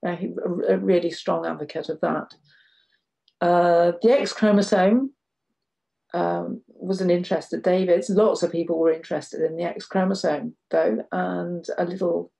uh, he, a, really strong advocate of that. Uh, the X chromosome um, was an interest at David's. Lots of people were interested in the X chromosome, though, and a little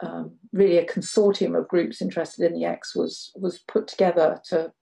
um, really a consortium of groups interested in the X was was put together to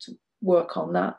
to work on that.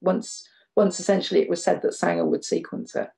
Once once essentially it was said that Sanger would sequence it.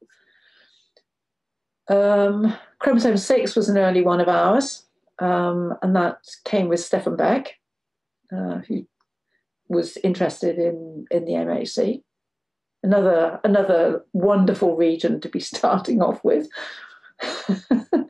Um, chromosome six was an early one of ours, um, and that came with Stephan Beck, uh, who was interested in in the MHC. Another another wonderful region to be starting off with.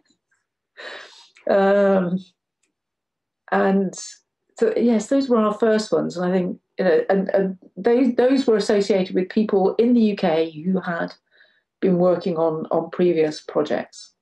Um, and so, yes, those were our first ones. And I think, you know, and, and they, those were associated with people in the UK who had been working on, on previous projects.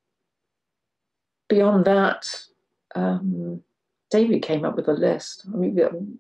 Beyond that, um, David came up with a list. I mean,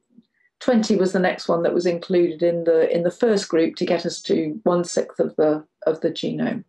20 was the next one that was included in the in the first group to get us to one sixth of the of the genome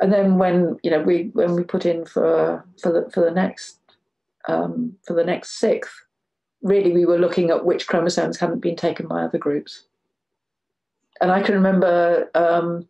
and then when you know we when we put in for for the for the next um, for the next sixth, really we were looking at which chromosomes hadn't been taken by other groups. And I can remember um,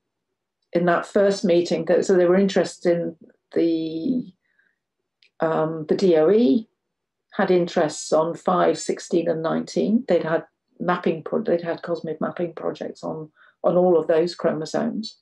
in that first meeting that so they were interested in the um, the DOE had interests on 5, 16 and 19. They'd had mapping pro- they'd had cosmid mapping projects on on all of those chromosomes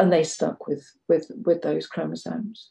and they stuck with with with those chromosomes.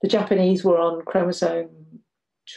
The Japanese were on chromosome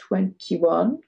21,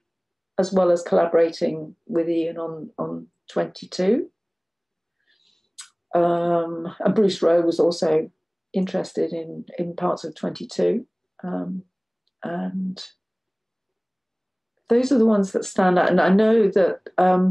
as well as collaborating with Ian on on 22. Um, and Bruce Roe was also interested in in parts of 22, um, and those are the ones that stand out. And I know that um,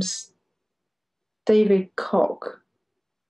David Cock,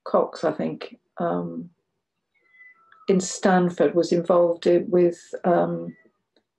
Cox, I think, um, in Stanford was involved with, um,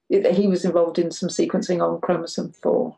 he was involved in some sequencing on chromosome four.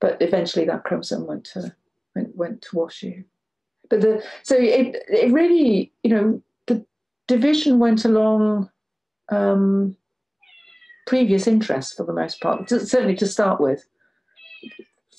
But eventually that chromosome went to, went, went to WashU. But the, so it, it really, you know, the division went along um, previous interests for the most part, certainly to start with.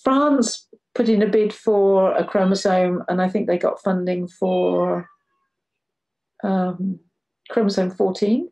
France put in a bid for a chromosome, and I think they got funding for um, chromosome 14.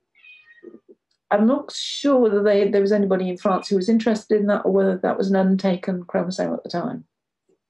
I'm not sure whether they, there was anybody in France who was interested in that or whether that was an untaken chromosome at the time.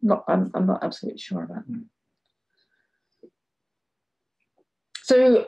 Not, I'm, I'm not absolutely sure about that. So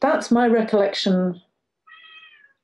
that's my recollection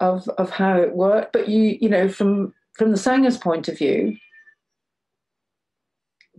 of, of how it worked. But you, you know, from, from the Sanger's point of view,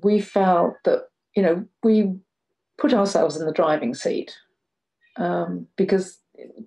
we felt that you know we put ourselves in the driving seat um, because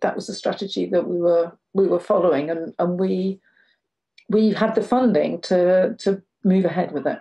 that was the strategy that we were we were following, and, and we we had the funding to to move ahead with it.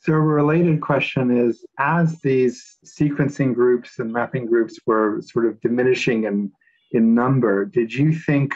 So a related question is, as these sequencing groups and mapping groups were sort of diminishing in in number, did you think,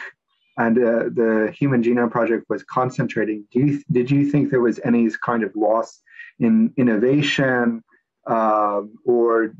and uh, the Human Genome Project was concentrating, do you, did you think there was any kind of loss in innovation, uh, or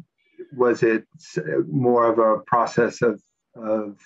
was it more of a process of of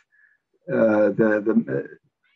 uh, the the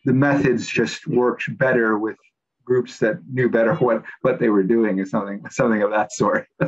the methods just worked better with groups that knew better what what they were doing or something something of that sort.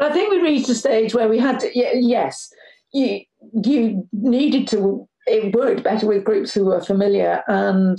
I think we reached a stage where we had to yes you you needed to it worked better with groups who were familiar and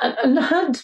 and, and had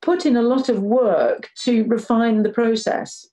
put in a lot of work to refine the process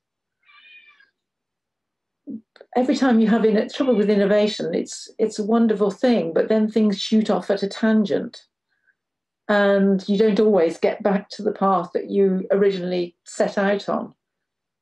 every time you have in, trouble with innovation, it's it's a wonderful thing, but then things shoot off at a tangent, and you don't always get back to the path that you originally set out on.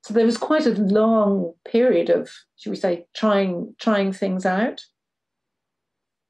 So there was quite a long period of, should we say, trying trying things out.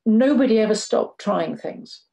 Nobody ever stopped trying things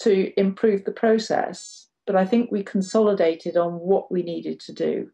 to improve the process, but I think we consolidated on what we needed to do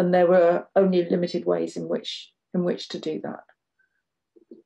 and there were only limited ways in which in which to do that.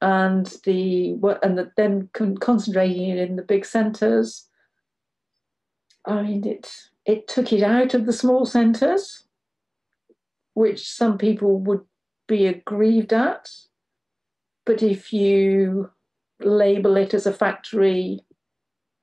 And the what and the, then concentrating it in the big centres. I mean, it it took it out of the small centres, which some people would be aggrieved at. But if you label it as a factory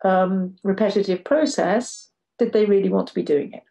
um, repetitive process, did they really want to be doing it?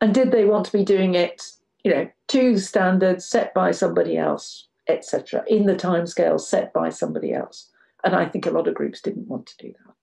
And did they want to be doing it you know, to standards set by somebody else, etc., in the timescale set by somebody else. And I think a lot of groups didn't want to do that.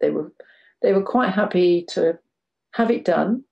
They were they were quite happy to have it done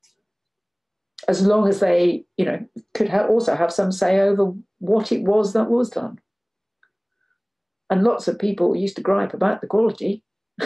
as long as they, you know, could ha- also have some say over what it was that was done. And lots of people used to gripe about the quality,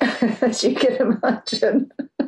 as you can imagine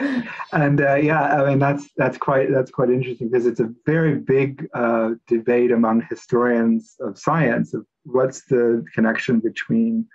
and uh, yeah, I mean that's that's quite that's quite interesting because it's a very big uh, debate among historians of science of what's the connection between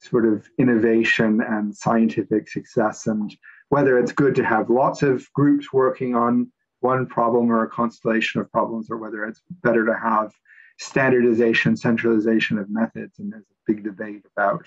sort of innovation and scientific success, and whether it's good to have lots of groups working on one problem or a constellation of problems, or whether it's better to have standardization, centralization of methods. And there's a big debate about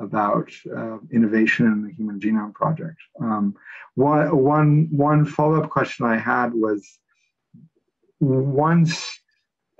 about uh, innovation in the Human Genome Project. Um, one, one, one follow up question I had was once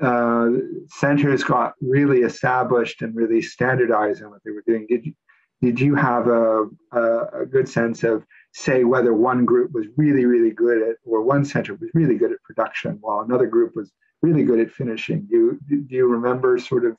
uh, centers got really established and really standardized in what they were doing, did you, did you have a, a, a, good sense of, say, whether one group was really, really good at, or one center was really good at production while another group was really good at finishing? Do, do you remember sort of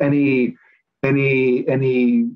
any any any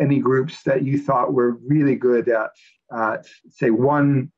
any groups that you thought were really good at, at say, one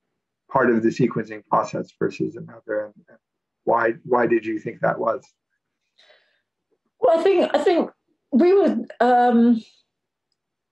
part of the sequencing process versus another, and why why did you think that was? Well, I think I think we were. Um,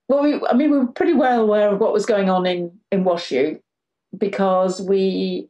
well, we, I mean, we were pretty well aware of what was going on in in WashU because we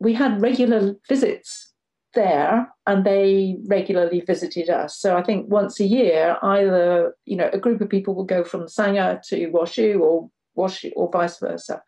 we had regular visits there and they regularly visited us. So I think once a year, either you know a group of people will go from Sanger to WashU or WashU or vice versa.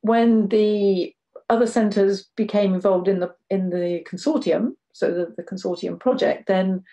When the other centres became involved in the in the consortium, so the, the consortium project, then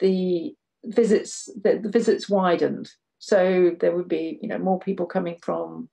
the visits the, the visits widened. So there would be you know more people coming from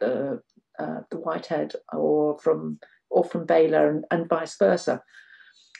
the uh, the Whitehead or from or from Baylor and, and vice versa.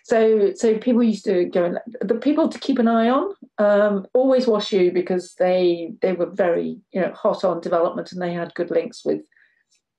So, so people used to go and the people to keep an eye on um, always you because they they were very you know hot on development and they had good links with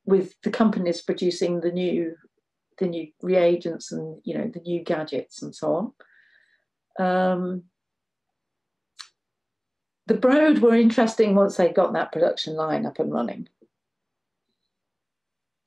with the companies producing the new the new reagents and you know the new gadgets and so on. Um, the Broad were interesting once they got that production line up and running.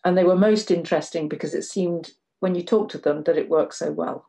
And they were most interesting because it seemed when you talk to them that it worked so well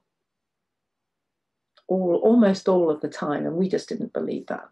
all almost all of the time, and we just didn't believe that.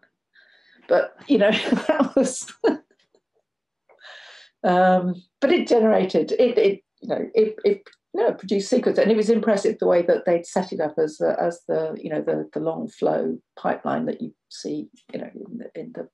but you know that was. um, but it generated it. It you know it it you know, produced secrets, and it was impressive the way that they'd set it up as the, as the you know the the long flow pipeline that you see you know in the, in the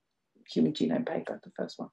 human genome paper, the first one.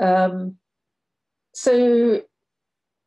Um, so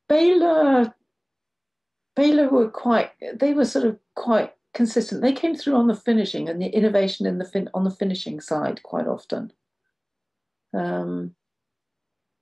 Baylor Baylor were quite they were sort of quite consistent. They came through on the finishing and the innovation in the fin- on the finishing side quite often. Um,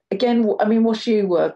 again, I mean, WashU were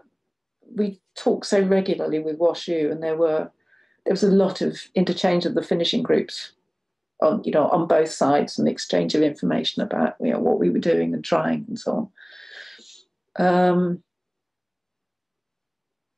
we talk so regularly with WashU, and there were there was a lot of interchange of the finishing groups on you know on both sides and exchange of information about you know what we were doing and trying and so on. Um,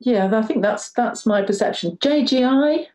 yeah, I think that's that's my perception. JGI,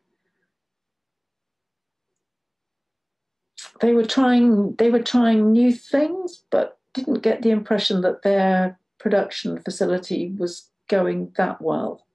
they were trying they were trying new things, but didn't get the impression that their production facility was going that well.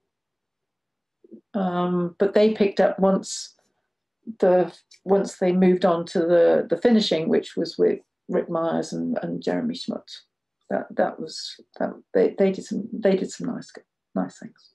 Um, but they picked up once the once they moved on to the the finishing, which was with Rick Myers and, and Jeremy Schmutz. That that was that they, they did some they did some nice nice things.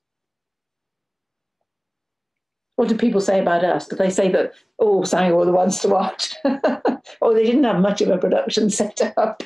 What do people say about us? Do they say that oh, Samuel were the ones to watch, or they didn't have much of a production set up?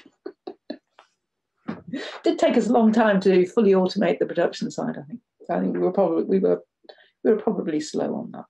did take us a long time to fully automate the production side. I think. I think we were probably we were we were probably slow on that.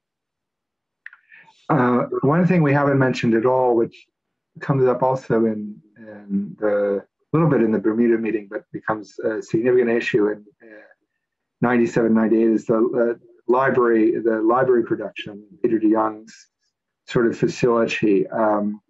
Uh, one thing we haven't mentioned at all, which comes up also in, in the little bit in the Bermuda meeting, but becomes a significant issue in uh, 97, 98 is the uh, library, the library production, Pieter de Jong's sort of facility. Um,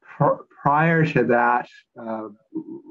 pr- prior to that, uh,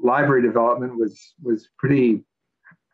library development was was pretty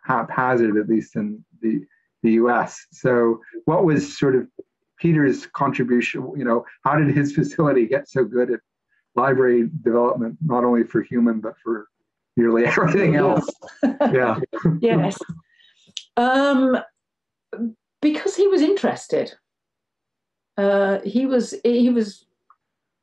haphazard, at least in the the U.S. So, what was sort of Pieter's contribution? You know, how did his facility get so good at library development, not only for human but for nearly everything else? yeah. yes. Um, because he was interested. Uh, he was he was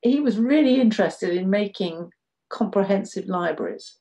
he was really interested in making comprehensive libraries.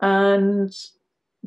And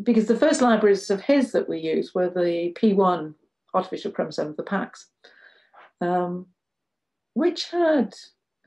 because the first libraries of his that we used were the P1 artificial chromosome of the PACs, um, which had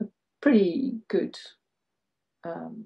a pretty good um,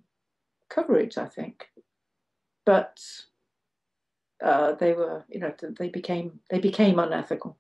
coverage, I think. But uh, they were, you know, they became they became unethical.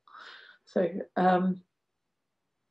So um,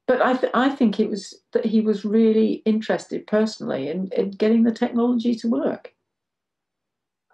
but I, th- I think it was that he was really interested personally in, in getting the technology to work.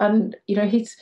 And, you know, he's,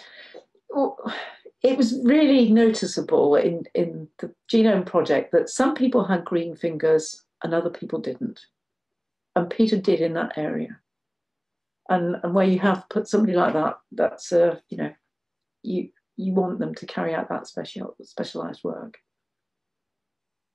it was really noticeable in, in the genome project that some people had green fingers and other people didn't. And Pieter did in that area. And, and where you have put somebody like that, that's, uh, you know, you, you want them to carry out that special, specialized work.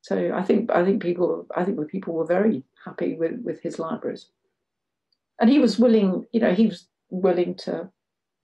So I think I think people I think the people were very happy with with his libraries, and he was willing. You know, he was willing to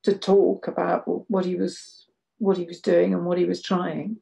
to talk about what he was what he was doing and what he was trying,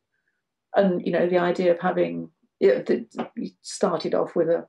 and you know the idea of having it, he started off with a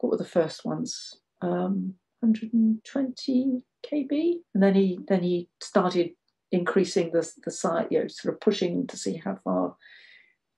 what were the first ones um, 120 kb, and then he then he started increasing the the size, you know, sort of pushing to see how far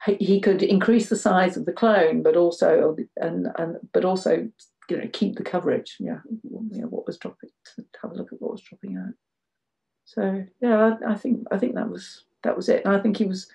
he could increase the size of the clone, but also and and but also you know keep the coverage. Yeah, you know what was dropping have a look at what was dropping out. So yeah, I, I think I think that was that was it. And I think he was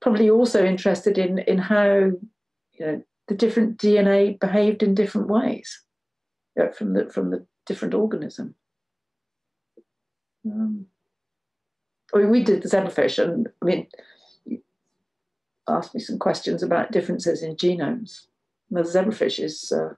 probably also interested in in how you know the different DNA behaved in different ways you know, from the from the different organism. Um, I mean, we did the zebrafish, and I mean, you asked me some questions about differences in genomes. Now, The zebrafish is uh,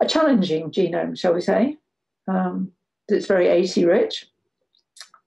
a challenging genome, shall we say. Um, it's very AT rich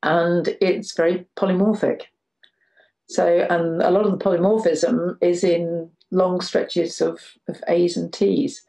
and it's very polymorphic. So, and a lot of the polymorphism is in long stretches of, of A's and T's.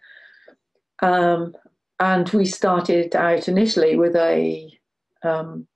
Um, and we started out initially with a, um, a,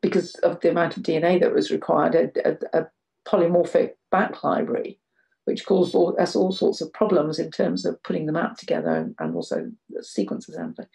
because of the amount of DNA that was required, a, a, a polymorphic BAC library which caused all, us all sorts of problems in terms of putting the map together and also the sequence assembly.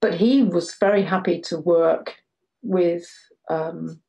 But he was very happy to work with um,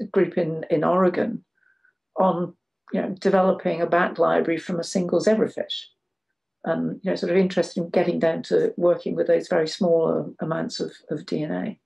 a group in, in Oregon on you know, developing a BAC library from a single zebrafish. And you know, sort of interested in getting down to working with those very small amounts of, of DNA.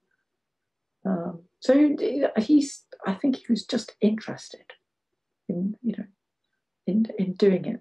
Um, so he's, I think he was just interested in, you know, in, in doing it.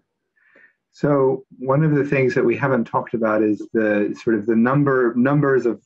So one of the things that we haven't talked about is the sort of the number numbers of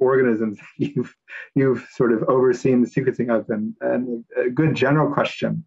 organisms you've you've sort of overseen the sequencing of them. And a good general question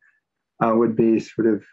uh, would be sort of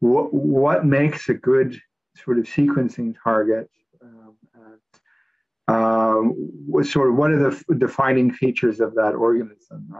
what what makes a good sort of sequencing target. Um, sort of what are the defining features of that organism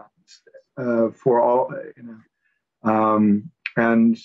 uh, for all you know? Um, and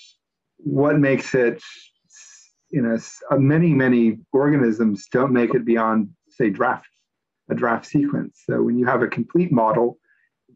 what makes it you know many many organisms don't make it beyond say draft a draft sequence. So when you have a complete model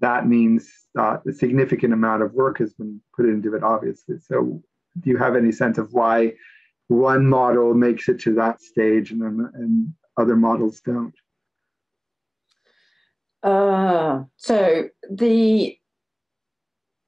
that means that a significant amount of work has been put into it obviously. So do you have any sense of why one model makes it to that stage and and other models don't uh, so the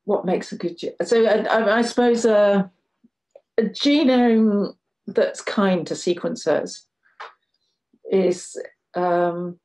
what makes a good so I, I suppose uh, a genome that's kind to sequencers is um,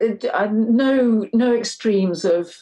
it, no no extremes of,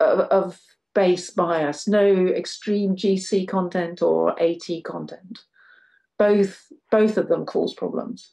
of, of base bias, no extreme GC content or AT content. Both both of them cause problems.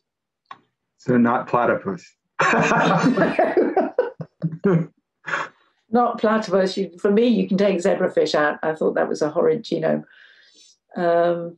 So not platypus. not platypus. You, for me, you can take zebrafish out. I thought that was a horrid genome. Um,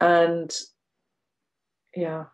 and yeah,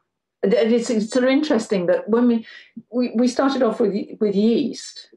it's, it's, sort of interesting that when we, we, we started off with, with yeast,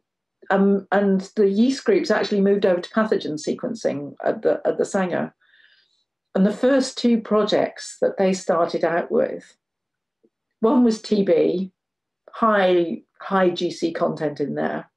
um, and the yeast groups actually moved over to pathogen sequencing at the, at the Sanger. And the first two projects that they started out with, one was TB, high, high GC content in there.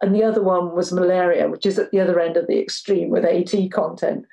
And the other one was malaria, which is at the other end of the extreme with AT content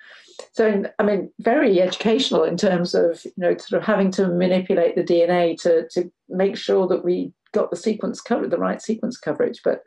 so I mean, very educational in terms of you know sort of having to manipulate the DNA to to make sure that we got the sequence covered, the right sequence coverage. But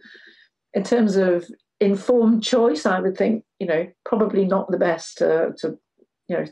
in terms of informed choice, I would think you know probably not the best to, to you know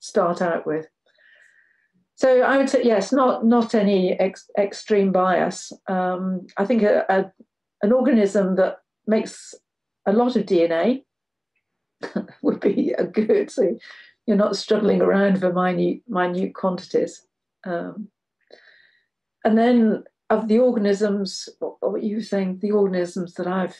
start out with. So I would say yes, not not any ex, extreme bias. Um, I think a, a, an organism that makes a lot of DNA would be a good. So you're not struggling around for minute minute quantities. Um, and then of the organisms, what you were saying, the organisms that I've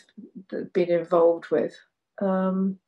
been involved with, um,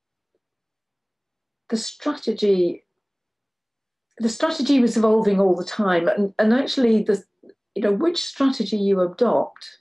the strategy, the strategy was evolving all the time, and, and actually the, you know, which strategy you adopt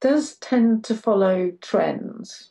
does tend to follow trends.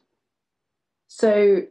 So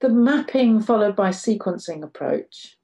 the mapping followed by sequencing approach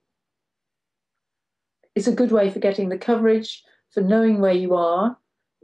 is a good way for getting the coverage, for knowing where you are,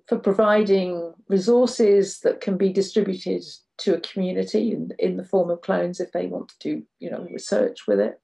for providing resources that can be distributed to a community in, in the form of clones if they want to do you know research with it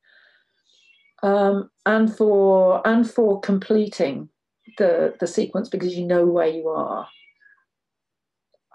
um, and for and for completing the the sequence because you know where you are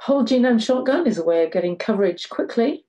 Whole genome shotgun is a way of getting coverage quickly.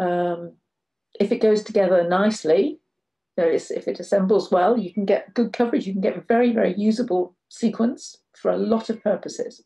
Um, if it goes together nicely, you know, if it assembles well, you can get good coverage. You can get a very, very usable sequence for a lot of purposes.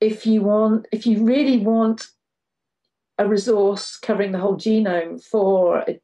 If you want, if you really want a resource covering the whole genome for a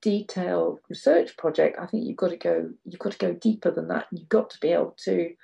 detailed research project, I think you've got to go, you've got to go deeper than that. You've got to be able to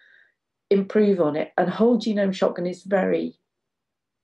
improve on it. And whole genome shotgun is very,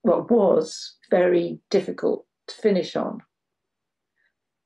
well, was very difficult to finish on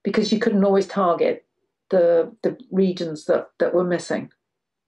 because you couldn't always target the the regions that that were missing.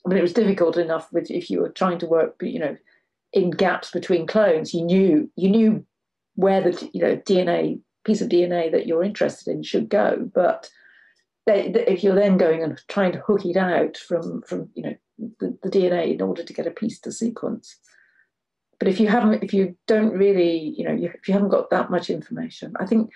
I mean, it was difficult enough with if you were trying to work, you know, in gaps between clones. You knew you knew where the you know DNA piece of DNA that you're interested in should go, but they, if you're then going and trying to hook it out from from you know the, the DNA in order to get a piece to sequence but if you haven't, if you don't really, you know, if you haven't got that much information, I think,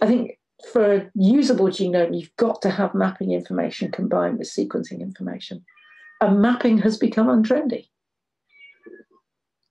I think for a usable genome, you've got to have mapping information combined with sequencing information. And mapping has become untrendy.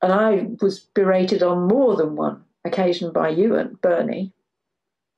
And I was berated on more than one occasion by you and Bernie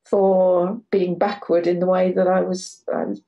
for being backward in the way that I was, I was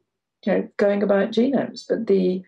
you know, going about genomes. But the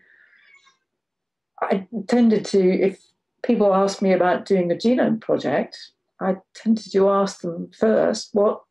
I tended to, if people ask me about doing a genome project, I tended to ask them first what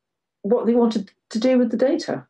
what they wanted to do with the data.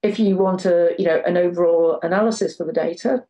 If you want a, you know, an overall analysis for the data,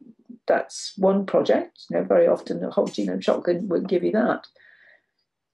that's one project. You know, very often a whole genome shotgun would give you that.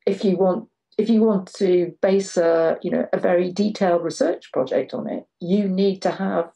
If you want if you want to base a you know a very detailed research project on it, you need to have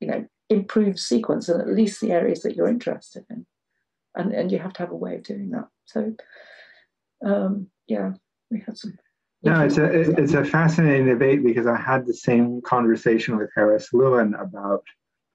you know improved sequence in at least the areas that you're interested in, and and you have to have a way of doing that. So um, yeah, we had some. No, it's a it's a fascinating debate because I had the same conversation with Harris Lewin about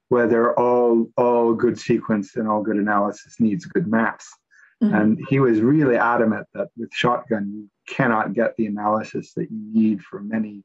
whether all all good sequence and all good analysis needs good maps. Mm-hmm. And he was really adamant that with shotgun you cannot get the analysis that you need for many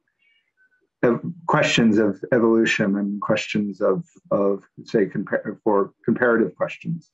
questions of evolution and questions of of say compare for comparative questions.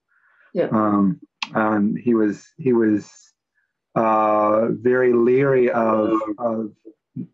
Yeah. Um, and he was he was uh, very leery of of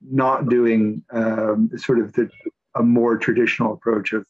not doing um, sort of the a more traditional approach of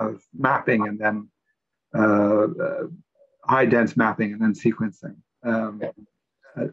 of mapping and then uh, uh, high dense mapping and then sequencing um,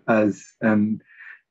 as and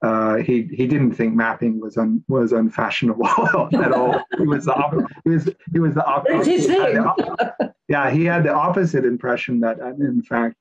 uh, he he didn't think mapping was un, was unfashionable at all. He was the op- he was he was the opposite. yeah, he had the opposite impression that in fact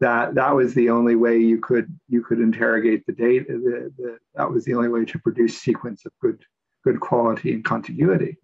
that that was the only way you could you could interrogate the data. The, the, that was the only way to produce sequence of good good quality and contiguity.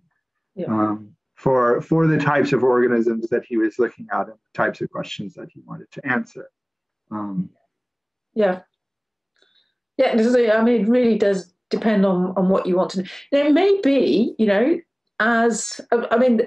Yeah. Um, for for the types of organisms that he was looking at and the types of questions that he wanted to answer. Um, yeah, yeah, I mean, it really does depend on, on what you want to know. It may be, you know, as I mean,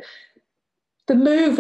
the move,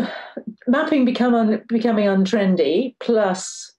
mapping become un, becoming untrendy, plus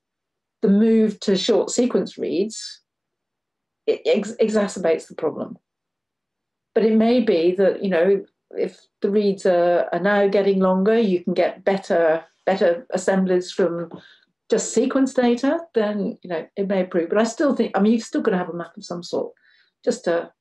the move to short sequence reads, it ex- exacerbates the problem. But it may be that you know, if the reads are, are now getting longer, you can get better better assemblies from just sequence data, then you know it may improve. But I still think, I mean, you've still got to have a map of some sort, just to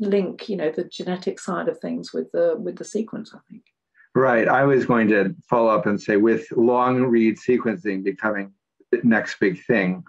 link, you know, the genetic side of things with the with the sequence. I think. Right. I was going to follow up and say, with long read sequencing becoming the next big thing,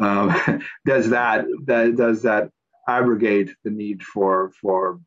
um, does that, that does that abrogate the need for for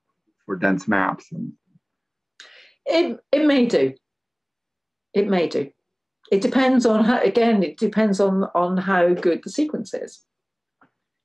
for dense maps? It it may do. It may do it depends on how again it depends on on how good the sequence is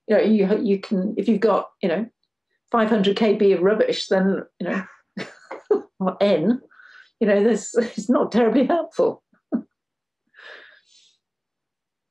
you know you you can if you've got you know 500 kb of rubbish then you know or n you know this is not terribly helpful.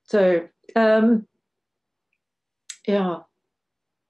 So um yeah.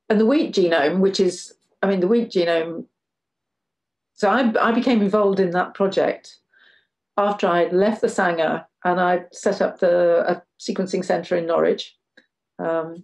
And the wheat genome which is i mean the wheat genome so i, I became involved in that project after i left the sanger and I set up the a sequencing centre in Norwich, um,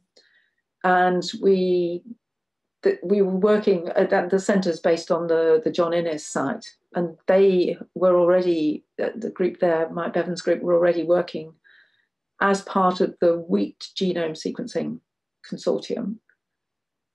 and we the, we were working at the centres based on the the John Innes site, and they were already the group there, Mike Bevan's group, were already working as part of the Wheat Genome Sequencing Consortium,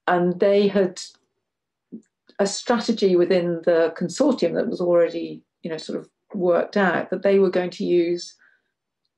and they had a strategy within the consortium that was already you know sort of worked out that they were going to use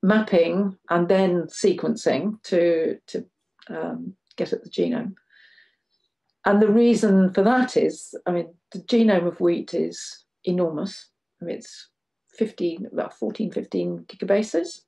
mapping and then sequencing to, to um, get at the genome. And the reason for that is, I mean, the genome of wheat is enormous. I mean, it's 15, about 14, 15 gigabases.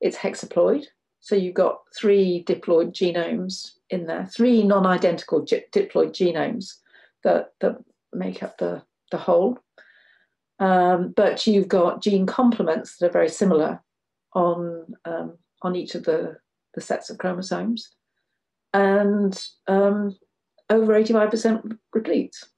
It's hexaploid. So you've got three diploid genomes in there, three non-identical diploid genomes that, that make up the, the whole. Um, but you've got gene complements that are very similar on um, on each of the, the sets of chromosomes, and um, over 85% repeats.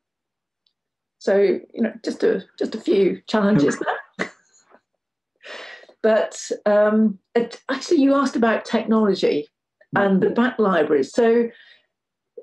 So you know, just a just a few challenges there. but um, it, actually, you asked about technology and the BAC libraries. So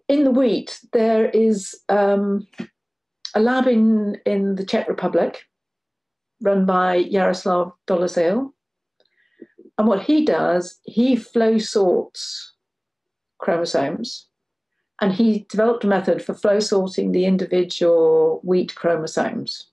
in the wheat, there is um, a lab in, in the Czech Republic run by Jaroslav Doležel. And what he does, he flow sorts chromosomes and he developed a method for flow sorting the individual wheat chromosomes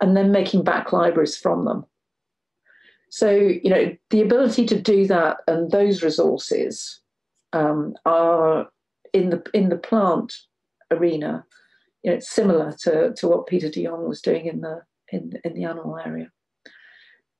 and then making BAC libraries from them. So, you know, the ability to do that and those resources um, are in the in the plant arena. You know, it's similar to, to what Pieter de Jong was doing in the in in the animal area.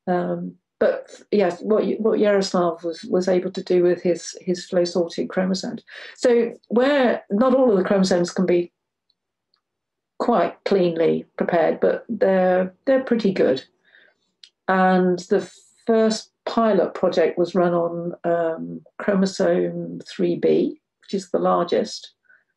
Um, but yes, what what Jaroslav was was able to do with his his flow sorted chromosomes. So where not all of the chromosomes can be quite cleanly prepared, but they're they're pretty good. And the first pilot project was run on um, chromosome 3b, which is the largest.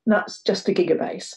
And that's just a gigabase.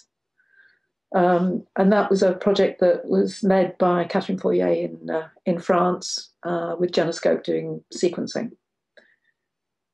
Um, and that was a project that was led by Catherine Feuillet in, uh, in France uh, with Genoscope doing sequencing.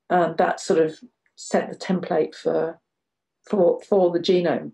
And that sort of set the template for, for, for the genome.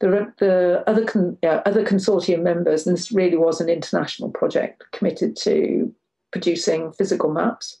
The, the other, con, yeah, other consortium members, and this really was an international project committed to producing physical maps.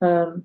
Um,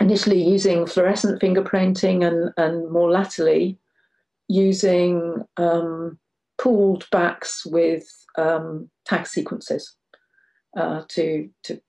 initially using fluorescent fingerprinting and, and more latterly using um, pooled BACs with um, tag sequences uh, to, to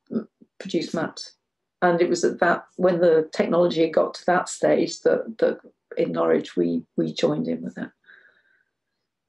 produce maps. And it was at that when the technology got to that stage that, that in Norwich we we joined in with that.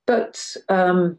But um,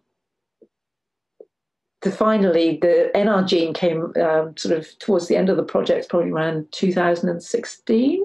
the, finally, the NRGene came um, sort of towards the end of the project, probably around 2016.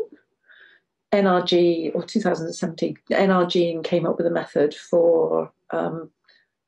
NRG or 2017, NRG came up with a method for um,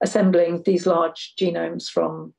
assembling these large genomes from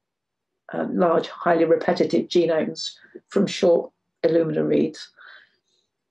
uh, large, highly repetitive genomes from short Illumina reads.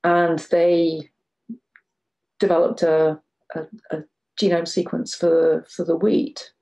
And they developed a, a, a genome sequence for, for the wheat.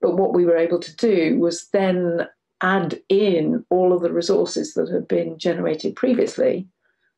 But what we were able to do was then add in all of the resources that had been generated previously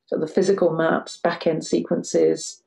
so the physical maps, BAC end sequences,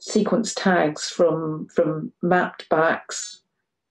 sequence tags from, from mapped BACs,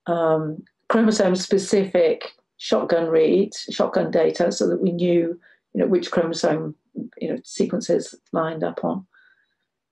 um, chromosome specific shotgun reads, shotgun data, so that we knew, you know, which chromosome, you know, sequences lined up on.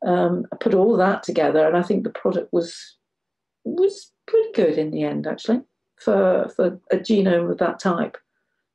Um, I put all that together, and I think the product was was pretty good in the end, actually, for for a genome of that type.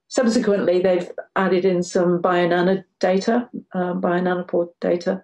Subsequently, they've added in some bionano data, um, bionanopore data,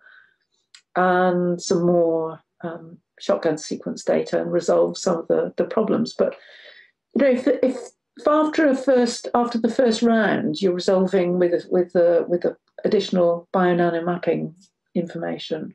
and some more um, shotgun sequence data and resolved some of the, the problems. But you know, if, if, if after a first after the first round you're resolving with with the with the additional bionano mapping information,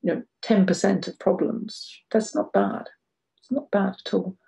you know, ten percent of problems, that's not bad. It's not bad at all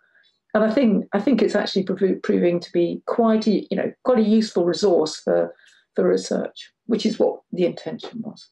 and I think I think it's actually proving to be quite a you know quite a useful resource for for research, which is what the intention was.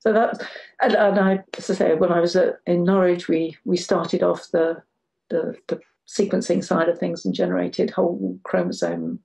So that and, and I, as I say, when I was at, in Norwich, we we started off the, the the sequencing side of things and generated whole chromosome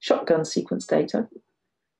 shotgun sequence data,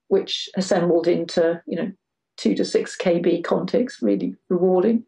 which assembled into you know two to six kb contigs, really rewarding.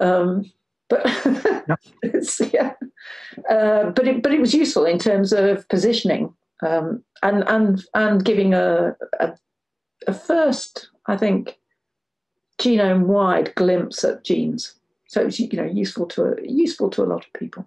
Um, but yeah, uh, but it, but it was useful in terms of positioning um, and and and giving a, a, a first, I think, genome wide glimpse at genes. So it was you know useful to a, useful to a lot of people.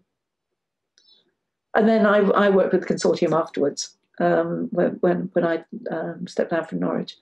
And then I, I worked with the consortium afterwards um, when, when when I um, stepped down from Norwich,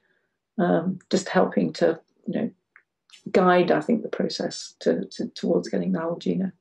um, just helping to you know guide, I think, the process to, to towards getting the whole genome.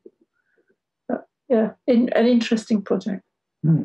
But yeah, in, an interesting project. Hmm.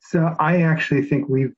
So I actually think we've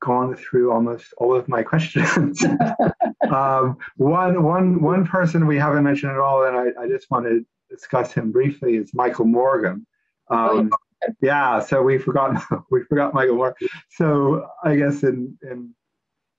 gone through almost all of my questions. um, one, one, one person we haven't mentioned at all, and I, I just want to discuss him briefly, is Michael Morgan. Um, oh, yeah. yeah. so we forgot we forgot Michael Morgan. So I guess in in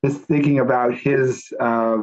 just thinking about his uh,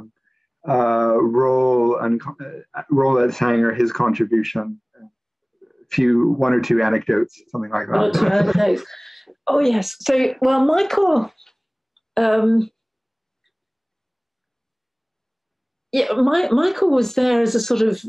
uh, role and uh, role at Sanger, his contribution, a few one or two anecdotes, something like that. Oh yes. So well, Michael. Um, yeah, my, Michael was there as a sort of,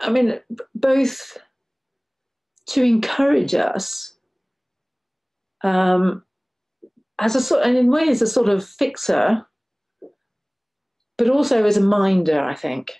I mean, both to encourage us, um, as a sort, and in ways, a sort of fixer, but also as a minder, I think,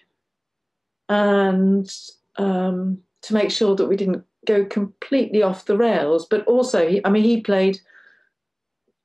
and um, to make sure that we didn't go completely off the rails. But also, he, I mean, he played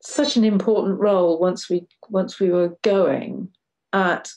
such an important role once we once we were going at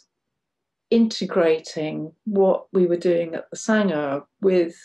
integrating what we were doing at the Sanger with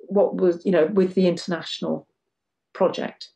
what was, you know, with the international project.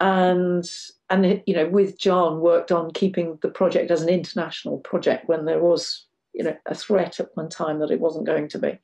And and you know, with John worked on keeping the project as an international project when there was, you know, a threat at one time that it wasn't going to be.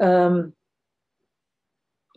Um,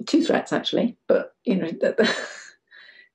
two threats actually, but you know,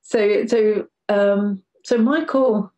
so so um, so Michael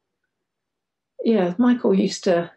yeah, Michael used to,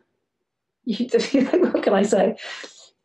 what can I say?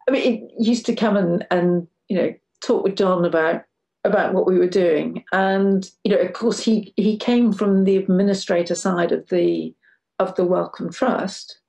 I mean, he used to come and, and you know talk with John about about what we were doing, and you know, of course, he he came from the administrator side of the of the Wellcome Trust,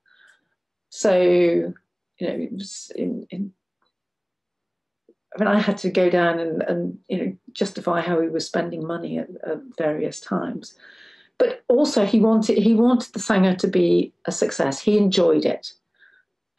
so you know, it was in, in I mean, I had to go down and, and you know justify how he was spending money at, at various times. But also he wanted he wanted the Sanger to be a success. He enjoyed it,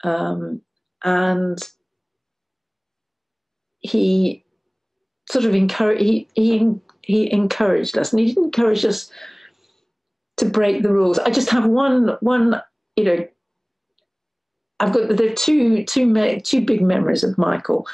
um, and he sort of encourage he, he he encouraged us, and he didn't encourage us to break the rules. I just have one one you know. I've got there are two two two big memories of Michael.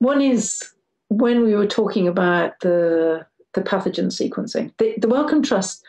One is when we were talking about the the pathogen sequencing. The, the Wellcome Trust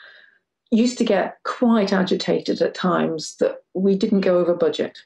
used to get quite agitated at times that we didn't go over budget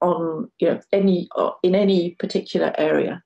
on you know any in any particular area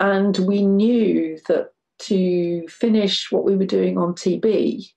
and we knew that to finish what we were doing on TB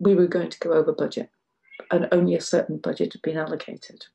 we were going to go over budget. And only a certain budget had been allocated.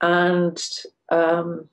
And um,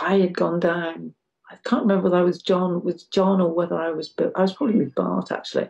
I had gone down I can't remember whether I was John with John or whether I was I was probably with Bart actually.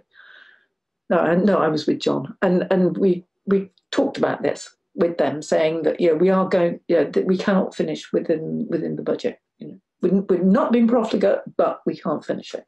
No, no, I was with John, and and we we talked about this with them, saying that you know we are going, you know, that we cannot finish within within the budget. You know, we, we've not been profligate, but we can't finish it.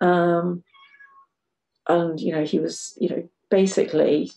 Um, and you know, he was, you know, basically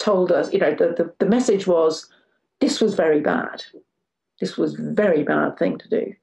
told us, you know, the, the, the message was this was very bad. This was very bad thing to do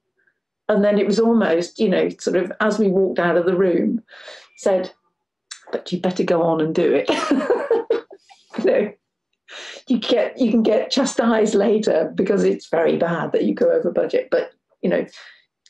and then it was almost, you know, sort of as we walked out of the room, said, "But you better go on and do it." you know, you get you can get chastised later because it's very bad that you go over budget, but you know,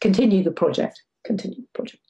continue the project, continue the project,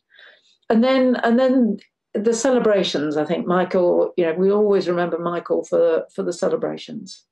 and then and then the celebrations. I think Michael, you know, we always remember Michael for for the celebrations.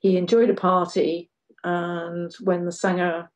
He enjoyed a party, and when the Sanger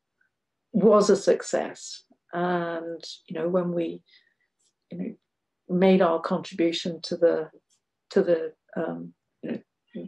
was a success. And you know, when we you know made our contribution to the to the um,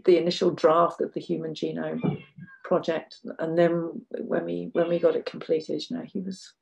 the initial draft of the Human Genome Project, and then when we when we got it completed, you know, he was.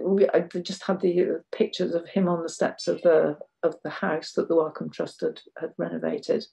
We, I just had the pictures of him on the steps of the of the house that the Wellcome Trust had, had renovated,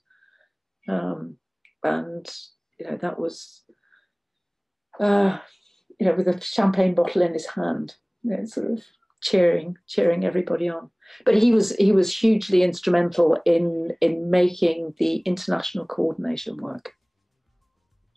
um, and you know that was uh, you know, with a champagne bottle in his hand, you know, sort of cheering, cheering everybody on. But he was he was hugely instrumental in in making the international coordination work.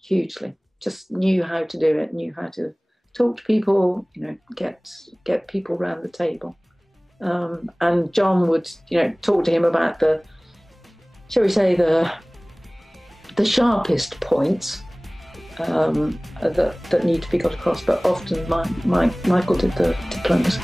Hugely, just knew how to do it, knew how to talk to people, you know, get get people around the table. Um, and John would, you know, talk to him about the, shall we say, the the sharpest points um, that, that need to be got across, but often my, my, Michael did the diplomacy.